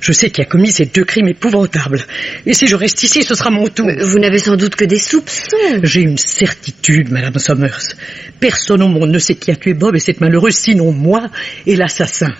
Je sais qui a commis ces deux crimes épouvantables. Et si je reste ici, ce sera mon tour. Mais Vous n'avez sans doute que des soupçons. J'ai une certitude, Madame Somers. Personne au monde ne sait qui a tué Bob et cette malheureuse, sinon moi et l'assassin.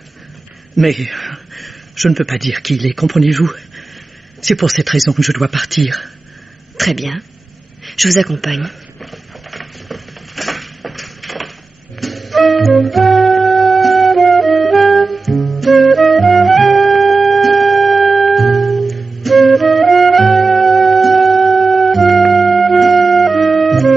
Mais je ne peux pas dire qui il est, comprenez-vous? C'est pour cette raison que je dois partir. Très bien. Je vous accompagne.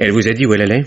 Elle vous a dit où elle allait?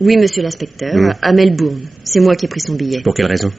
Oui, monsieur l'inspecteur, Hmm. à Melbourne. C'est moi qui ai pris son billet. Pour quelle raison?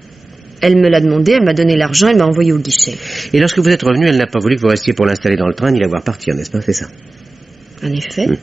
Elle me l'a demandé, elle m'a donné l'argent, elle m'a envoyé au guichet. Et lorsque vous êtes revenu, elle n'a pas voulu que vous restiez pour l'installer dans le train ni la voir partir, n'est-ce pas? C'est ça En effet. Hmm.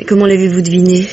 Et comment l'avez-vous deviné?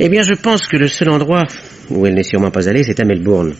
Eh bien, je pense que le seul endroit où elle n'est sûrement pas allée, c'est à Melbourne.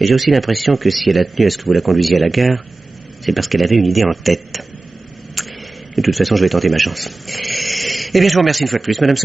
Et j'ai aussi l'impression que si elle a tenu à ce que vous la conduisiez à la gare, c'est parce qu'elle avait une idée en tête. De toute façon, je vais tenter ma chance. Eh bien, je vous remercie une fois de plus, Madame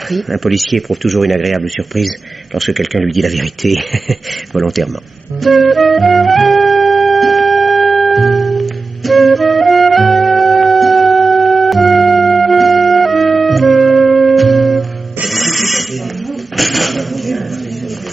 prie. Un policier éprouve toujours une agréable surprise lorsque quelqu'un lui dit la vérité, volontairement.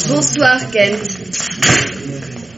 Bonsoir, Kent.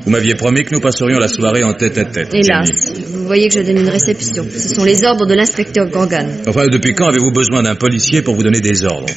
Vous m'aviez promis que nous passerions la soirée en tête à tête. Hélas, vous voyez que je donne une réception. Ce sont les ordres de l'inspecteur Gorgan. Enfin, depuis quand avez-vous besoin d'un policier pour vous donner des ordres?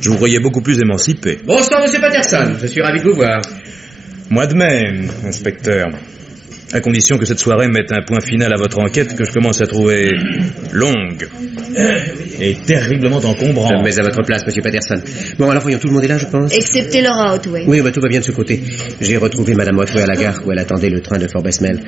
Je vous croyais beaucoup plus émancipé. Bonsoir, monsieur Patterson. Je suis ravi de vous voir. Moi de même, inspecteur. À condition que cette soirée mette un point final à votre enquête que je commence à trouver longue et terriblement Je me encombrante. mets à votre place, monsieur Patterson. Bon, alors voyons, tout le monde est là, je pense Excepté Laura Otway. Oui, bah, tout va bien de ce côté. J'ai retrouvé Madame Otway à la gare où elle attendait le train de Fort Besmel.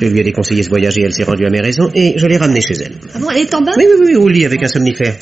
Je lui ai déconseillé ce voyage et elle s'est rendue à mes raisons et je l'ai ramenée chez elle. Ah bon, elle est en bas? Oui, oui, oui, au lit avec un somnifère.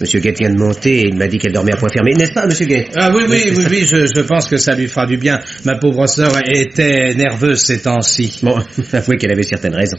Monsieur Guette vient de monter et il m'a dit qu'elle dormait à point fermé. N'est-ce pas, monsieur Guette Ah oui, oui, oui, oui, je, je pense que ça lui fera du bien. Ma pauvre sœur était nerveuse ces temps-ci. Bon, avouez qu'elle avait certaines raisons.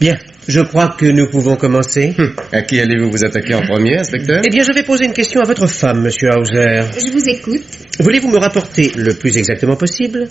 Bien, je crois que nous pouvons commencer. À qui allez-vous vous attaquer en premier, inspecteur? Eh bien, je vais poser une question à votre femme, monsieur Hauser. Je vous écoute. Voulez-vous me rapporter le plus exactement possible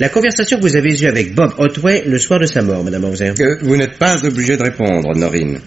la conversation que vous avez eue avec Bob Otway le soir de sa mort, madame Hauser? Que vous n'êtes pas obligé de répondre, Norine.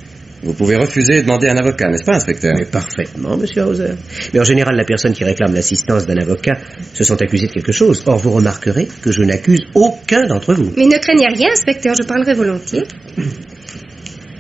Vous pouvez refuser et demander un avocat, n'est-ce pas, inspecteur Mais parfaitement, monsieur Hauser. Mais en général, la personne qui réclame l'assistance d'un avocat se sent accusée de quelque chose. Or, vous remarquerez que je n'accuse aucun d'entre vous. Mais ne craignez rien, inspecteur, je parlerai volontiers.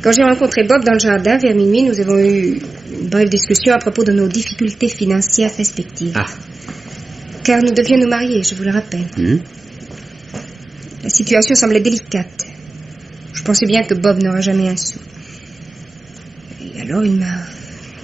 Quand j'ai rencontré Bob dans le jardin vers minuit, nous avons eu une brève discussion à propos de nos difficultés financières respectives. Ah. Car nous devions nous marier, je vous le rappelle. Hmm La situation semblait délicate. Je pensais bien que Bob n'aurait jamais un sou. Alors il m'a,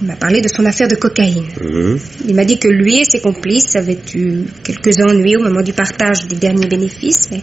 il m'a parlé de son affaire de cocaïne. Mhm. Il m'a dit que lui et ses complices avaient eu quelques ennuis au moment du partage des derniers bénéfices, mais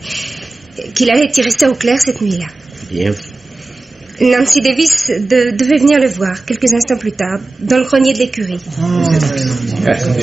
qu'il allait y rester au clair cette nuit-là. Bien. Nancy Davis de- devait venir le voir quelques instants plus tard, dans le grenier de l'écurie.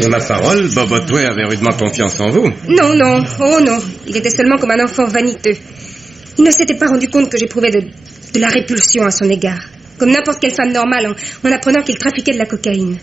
Ma parole, Bob Otway avait rudement confiance en vous. Non, non, oh non, il était seulement comme un enfant vaniteux. Il ne s'était pas rendu compte que j'éprouvais de, de la répulsion à son égard, comme n'importe quelle femme normale en, en apprenant qu'il trafiquait de la cocaïne.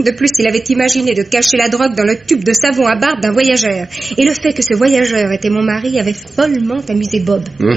De plus, il avait imaginé de cacher la drogue dans le tube de savon à barbe d'un voyageur. Et le fait que ce voyageur était mon mari avait follement amusé Bob. Hum,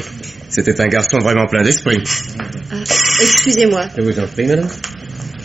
C'était un garçon vraiment plein d'esprit. Excusez-moi. Je vous en prie, madame.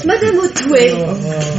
Madame Otway.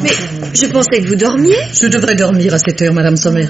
Mais je pensais que vous dormiez. Je devrais dormir à cette heure, Madame Sommers,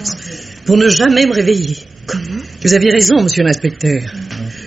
pour ne jamais me réveiller. Comment? Vous aviez raison, monsieur l'inspecteur.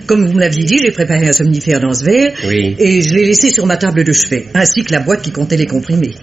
Comme vous me l'aviez dit, j'ai préparé un somnifère dans ce verre Oui. et je l'ai laissé sur ma table de chevet, ainsi que la boîte qui contenait les comprimés.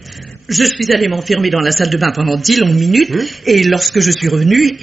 Je suis allé m'enfermer dans la salle de bain pendant dix longues minutes et lorsque je suis revenu,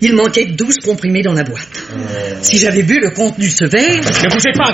il manquait 12 comprimés dans la boîte. Si j'avais vu le contenu de ce verre... Ne bougez pas,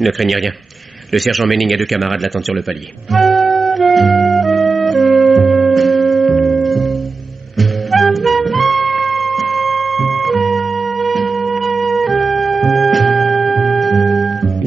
Ne craignez rien. Le sergent Manning et deux camarades l'attendent sur le palier.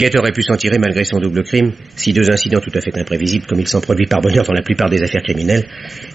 Gate aurait pu s'en tirer malgré son double crime si deux incidents tout à fait imprévisibles, comme il s'en produit par bonheur dans la plupart des affaires criminelles,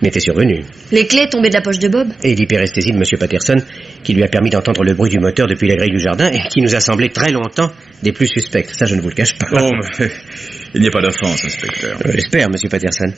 n'étaient survenus. Les clés tombaient de la poche de Bob Et l'hyperesthésie de M. Patterson, qui lui a permis d'entendre le bruit du moteur depuis la grille du jardin et qui nous a semblé très longtemps des plus suspects. Ça, je ne vous le cache pas. Oh, mais il n'y a pas d'offense, inspecteur. Euh, J'espère, M. Patterson.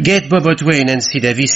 Gate, Bob Otway et Nancy Davis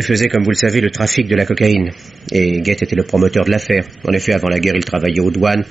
faisaient, comme vous le savez, le trafic de la cocaïne. Et Gate était le promoteur de l'affaire. En effet, avant la guerre, il travaillait aux douanes.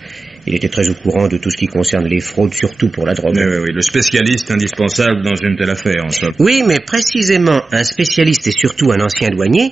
Il était très au courant de tout ce qui concerne les fraudes, surtout pour la drogue. Oui, oui, oui, le spécialiste indispensable dans une telle affaire, en somme. Oui, mais précisément, un spécialiste et surtout un ancien douanier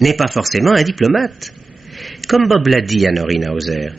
n'est pas forcément un diplomate. Comme Bob l'a dit à Noreen Hauser,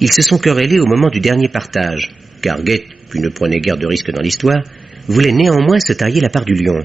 ils se sont querellés au moment du dernier partage, car Gate, qui ne prenait guère de risques dans l'histoire, voulait néanmoins se tailler la part du lion.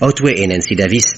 Otway et Nancy Davis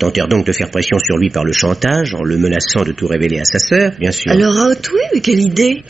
tentèrent donc de faire pression sur lui par le chantage, en le menaçant de tout révéler à sa sœur, bien sûr. Alors à Otway, mais quelle idée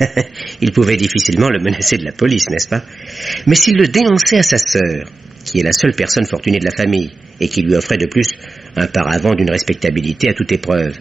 Il pouvait difficilement le menacer de la police, n'est-ce pas? Mais s'il le dénonçait à sa sœur, qui est la seule personne fortunée de la famille, et qui lui offrait de plus un paravent d'une respectabilité à toute épreuve,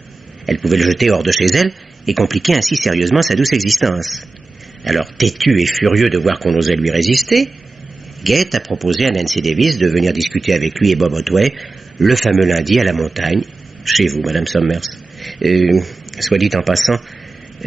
elle pouvait le jeter hors de chez elle et compliquer ainsi sérieusement sa douce existence. Alors, têtu et furieux de voir qu'on osait lui résister, Gate a proposé à Nancy Davis de venir discuter avec lui et Bob Otway le fameux lundi à la montagne, chez vous, Madame Sommers. Euh, soit dit en passant,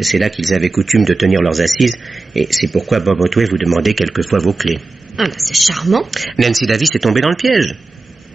c'est là qu'ils avaient coutume de tenir leurs assises, et c'est pourquoi Bob Otway vous demandait quelquefois vos clés. Ah bah c'est charmant. Nancy Davis est tombée dans le piège.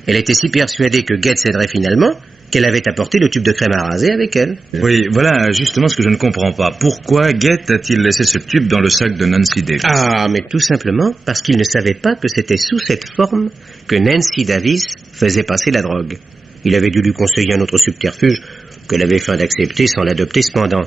Elle était si persuadée que Gate céderait finalement qu'elle avait apporté le tube de crème à raser avec elle. Oui, voilà justement ce que je ne comprends pas. Pourquoi Gate a-t-il laissé ce tube dans le sac de Nancy Davis? Ah, mais tout simplement parce qu'il ne savait pas que c'était sous cette forme que Nancy Davis faisait passer la drogue. Il avait dû lui conseiller un autre subterfuge qu'elle avait fin d'accepter sans l'adopter cependant.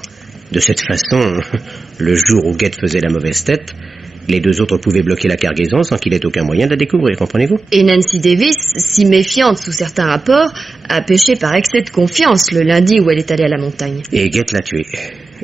De cette façon, le jour où Gate faisait la mauvaise tête, Les deux autres pouvaient bloquer la cargaison sans qu'il ait aucun moyen de la découvrir, comprenez-vous? Et Nancy Davis, si méfiante sous certains rapports, a péché par excès de confiance le lundi où elle est allée à la montagne. Et Get l'a tué.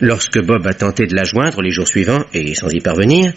Lorsque Bob a tenté de la joindre les jours suivants, et sans y parvenir,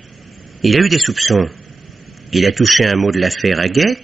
il a eu des soupçons. Il a touché un mot de l'affaire à Get.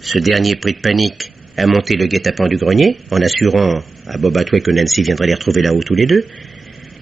Ce dernier, pris de panique, a monté le guet-apens du grenier, en assurant à Bob Atway que Nancy viendrait les retrouver là-haut tous les deux.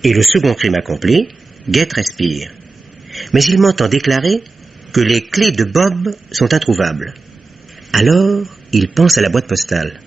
Et le second crime accompli, Get respire. Mais il m'entend déclarer que les clés de Bob sont introuvables. Alors, il pense à la boîte postale,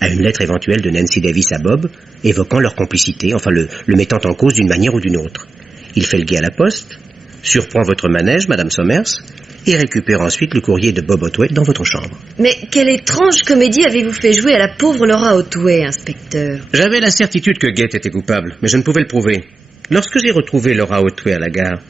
à une lettre éventuelle de Nancy Davis à Bob, évoquant leur complicité, enfin le, le mettant en cause d'une manière ou d'une autre. Il fait le guet à la poste, surprend votre manège, Madame Somers, et récupère ensuite le courrier de Bob Otway dans votre chambre. Mais quelle étrange comédie avez-vous fait jouer à la pauvre Laura Otway, inspecteur? J'avais la certitude que Get était coupable, mais je ne pouvais le prouver. Lorsque j'ai retrouvé Laura Otway à la gare,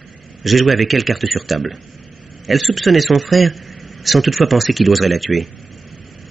j'ai joué avec elle carte sur table. Elle soupçonnait son frère, sans toutefois penser qu'il oserait la tuer.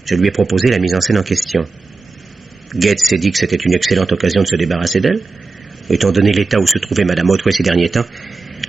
Je lui ai proposé la mise en scène en question. Get s'est dit que c'était une excellente occasion de se débarrasser d'elle. Étant donné l'état où se trouvait Madame Otway ces derniers temps,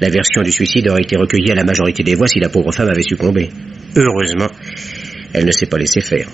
la version du suicide aurait été recueillie à la majorité des voix si la pauvre femme avait succombé. Heureusement, elle ne s'est pas laissée faire.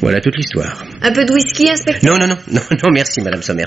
Voilà toute l'histoire. Un peu de whisky, inspecteur Non, non, non, non, non, merci, Madame Somers.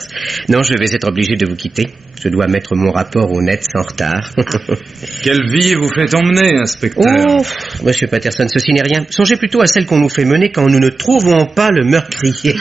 Non, je vais être obligé de vous quitter. Je dois mettre mon rapport au net sans retard. Quelle vie vous faites emmener, inspecteur Oh, Monsieur Patterson, ceci n'est rien. Songez plutôt à celle qu'on nous fait mener quand nous ne trouvons pas le meurtrier.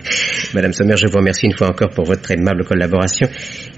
Madame Somers, je vous remercie une fois encore pour votre aimable collaboration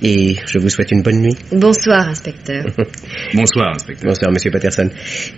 et je vous souhaite une bonne nuit. Bonsoir, inspecteur. Bonsoir, inspecteur. Bonsoir, Monsieur Patterson.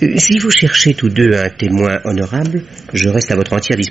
Euh, Si vous cherchez tous deux un témoin honorable, je reste à votre entière disposition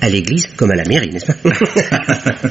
à l'église comme à la mairie, n'est-ce pas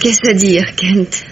Qu'est-ce à dire, Kent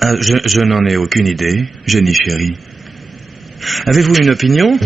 Ah, je je n'en ai aucune idée, Jenny chérie. Avez-vous une opinion?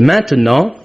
Maintenant,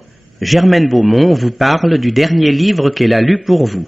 Germaine Beaumont vous parle du dernier livre qu'elle a lu pour vous.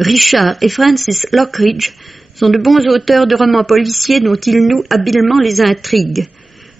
Richard et Francis Lockridge sont de bons auteurs de romans policiers dont ils nouent habilement les intrigues.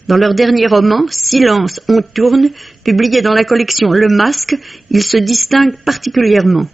Dans leur dernier roman, Silence, on tourne, publié dans la collection Le Masque, ils se distinguent particulièrement.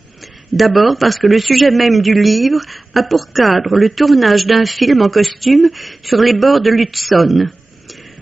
D'abord parce que le sujet même du livre a pour cadre le tournage d'un film en costume sur les bords de l'Hudson.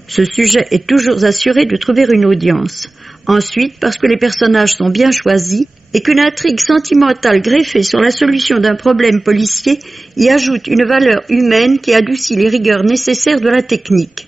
Ce sujet est toujours assuré de trouver une audience. Ensuite, parce que les personnages sont bien choisis et qu'une intrigue sentimentale greffée sur la solution d'un problème policier y ajoute une valeur humaine qui adoucit les rigueurs nécessaires de la technique.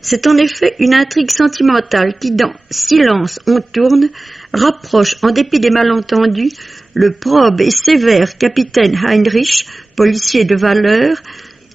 C'est en effet une intrigue sentimentale qui, dans Silence, on tourne, rapproche, en dépit des malentendus, le probe et sévère capitaine Heinrich, policier de valeur,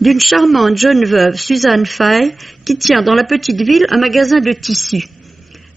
d'une charmante jeune veuve, Suzanne Fay, qui tient dans la petite ville un magasin de tissus.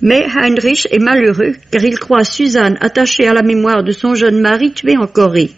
Mais Heinrich est malheureux car il croit Suzanne attachée à la mémoire de son jeune mari tué en Corée.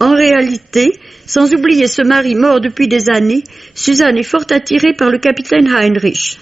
En réalité, sans oublier ce mari mort depuis des années, Suzanne est fort attirée par le capitaine Heinrich.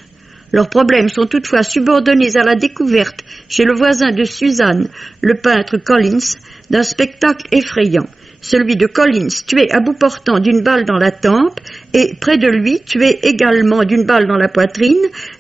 Leurs problèmes sont toutefois subordonnés à la découverte chez le voisin de Suzanne, le peintre Collins, d'un spectacle effrayant, celui de Collins tué à bout portant d'une balle dans la tempe et près de lui tué également d'une balle dans la poitrine,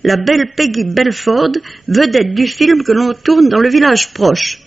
la belle Peggy Belford, vedette du film que l'on tourne dans le village proche.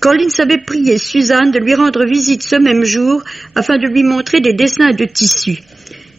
Collins avait prié Suzanne de lui rendre visite ce même jour afin de lui montrer des dessins de tissu.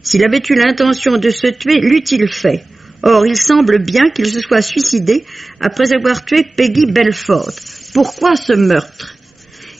S'il avait eu l'intention de se tuer, l'eût-il fait? Or, il semble bien qu'il se soit suicidé après avoir tué Peggy Belford. Pourquoi ce meurtre?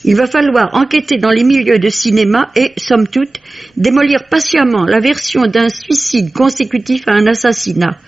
Il va falloir enquêter dans les milieux de cinéma et, somme toute, démolir patiemment la version d'un suicide consécutif à un assassinat.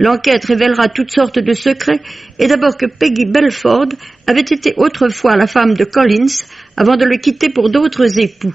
L'enquête révélera toutes sortes de secrets, et d'abord que Peggy Belford avait été autrefois la femme de Collins avant de le quitter pour d'autres époux.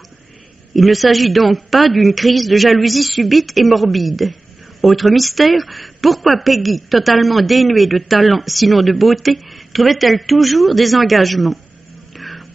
Il ne s'agit donc pas d'une crise de jalousie subite et morbide. Autre mystère, pourquoi Peggy, totalement dénuée de talent, sinon de beauté, trouvait-elle toujours des engagements?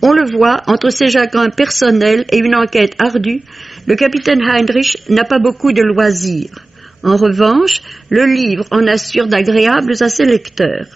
On le voit, entre ses chagrins personnels et une enquête ardue, le capitaine Heinrich n'a pas beaucoup de loisirs. En revanche, le livre en assure d'agréables à ses lecteurs.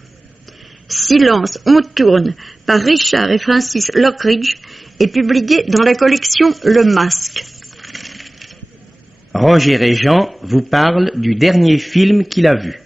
Silence, on tourne par Richard et Francis Lockridge est publié dans la collection Le Masque. Roger Régent vous parle du dernier film qu'il a vu.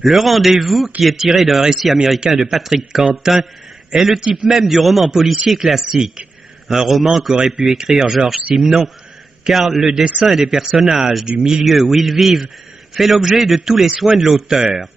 Le rendez-vous, qui est tiré d'un récit américain de Patrick Quentin, est le type même du roman policier classique, un roman qu'aurait pu écrire Georges Simenon, car le dessin des personnages du milieu où ils vivent fait l'objet de tous les soins de l'auteur,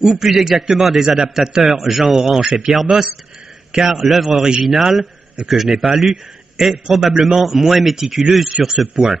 ou plus exactement des adaptateurs Jean Orange et Pierre Bost, car l'œuvre originale, que je n'ai pas lue, est probablement moins méticuleuse sur ce point.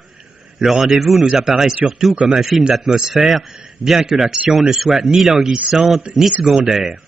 Le rendez-vous nous apparaît surtout comme un film d'atmosphère, bien que l'action ne soit ni languissante ni secondaire.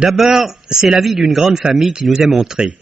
D'abord, c'est la vie d'une grande famille qui nous est montrée.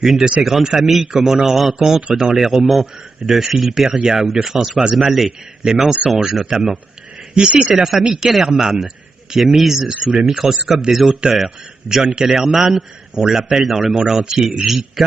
Une de ces grandes familles comme on en rencontre dans les romans de Philippe Heria ou de Françoise Mallet, Les mensonges notamment. Ici, c'est la famille Kellerman, qui est mise sous le microscope des auteurs. John Kellerman, on l'appelle dans le monde entier JK,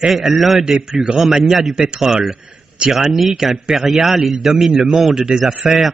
est l'un des plus grands magnats du pétrole. Tyrannique, impérial, il domine le monde des affaires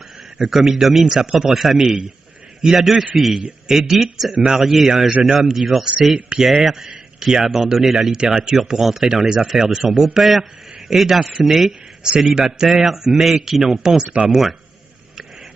comme il domine sa propre famille. Il a deux filles, Edith, mariée à un jeune homme divorcé, Pierre, qui a abandonné la littérature pour entrer dans les affaires de son beau-père, et Daphné, célibataire, mais qui n'en pense pas moins.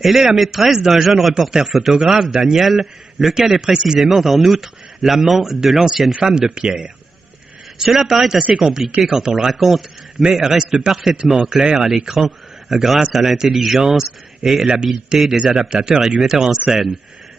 Elle est la maîtresse d'un jeune reporter photographe, Daniel, lequel est précisément en outre l'amant de l'ancienne femme de Pierre. Cela paraît assez compliqué quand on le raconte, mais reste parfaitement clair à l'écran grâce à l'intelligence et l'habileté des adaptateurs et du metteur en scène.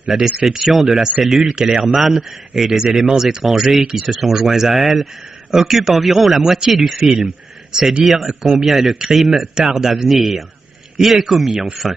La description de la cellule Kellerman et des éléments étrangers qui se sont joints à elle occupe environ la moitié du film. C'est dire combien le crime tarde à venir. Il est commis enfin.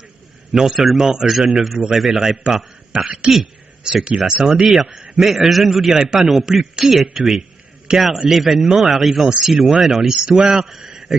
Non seulement je ne vous révélerai pas par qui, ce qui va sans dire, mais je ne vous dirai pas non plus qui est tué, car l'événement arrivant si loin dans l'histoire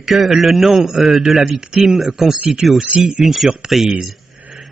que le nom euh, de la victime constitue aussi une surprise.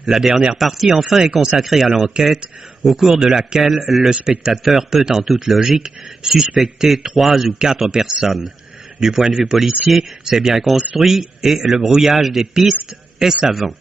La dernière partie, enfin, est consacrée à l'enquête, au cours de laquelle le spectateur peut, en toute logique, suspecter trois ou quatre personnes. Du point de vue policier, c'est bien construit et le brouillage des pistes est savant.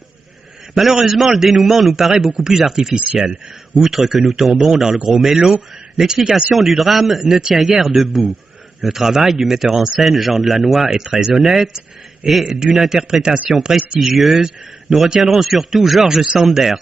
Malheureusement, le dénouement nous paraît beaucoup plus artificiel. Outre que nous tombons dans le gros mélo, l'explication du drame ne tient guère debout. Le travail du metteur en scène Jean Delannoy est très honnête et d'une interprétation prestigieuse, nous retiendrons surtout George Sanders,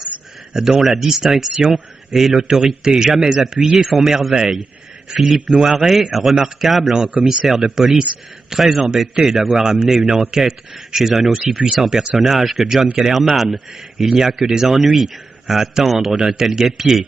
dont la distinction et l'autorité jamais appuyées font merveille. Philippe Noiret, remarquable en commissaire de police, très embêté d'avoir amené une enquête chez un aussi puissant personnage que John Kellerman. Il n'y a que des ennuis à attendre d'un tel guépier.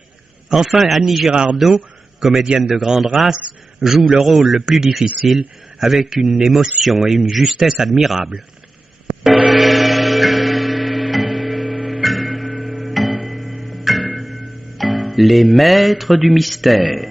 Enfin, Annie Girardot, comédienne de grande race, joue le rôle le plus difficile avec une émotion et une justesse admirables. Les maîtres du mystère.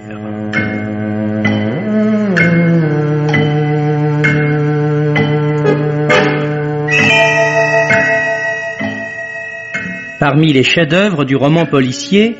Parmi les chefs-d'œuvre du roman policier,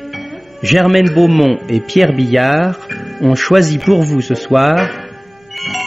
Germaine Beaumont et Pierre Billard ont choisi pour vous ce soir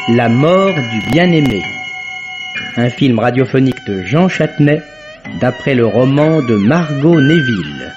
La mort du bien-aimé, un film radiophonique de Jean Châtenay d'après le roman de Margot Neville,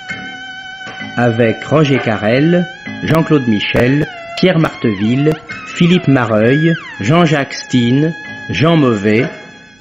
avec Roger Carrel, Jean-Claude Michel, Pierre Marteville, Philippe Mareuil, Jean-Jacques Steen, Jean Mauvais,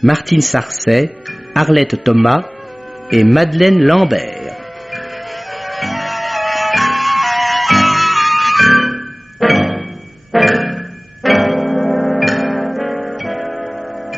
Martine Sarcey, Arlette Thomas et Madeleine Lambert.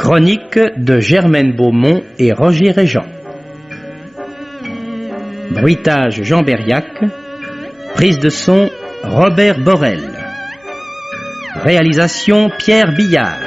Chronique de Germaine Beaumont et Roger Régent. Bruitage Jean Berriac. Prise de son Robert Borel. Réalisation Pierre Billard.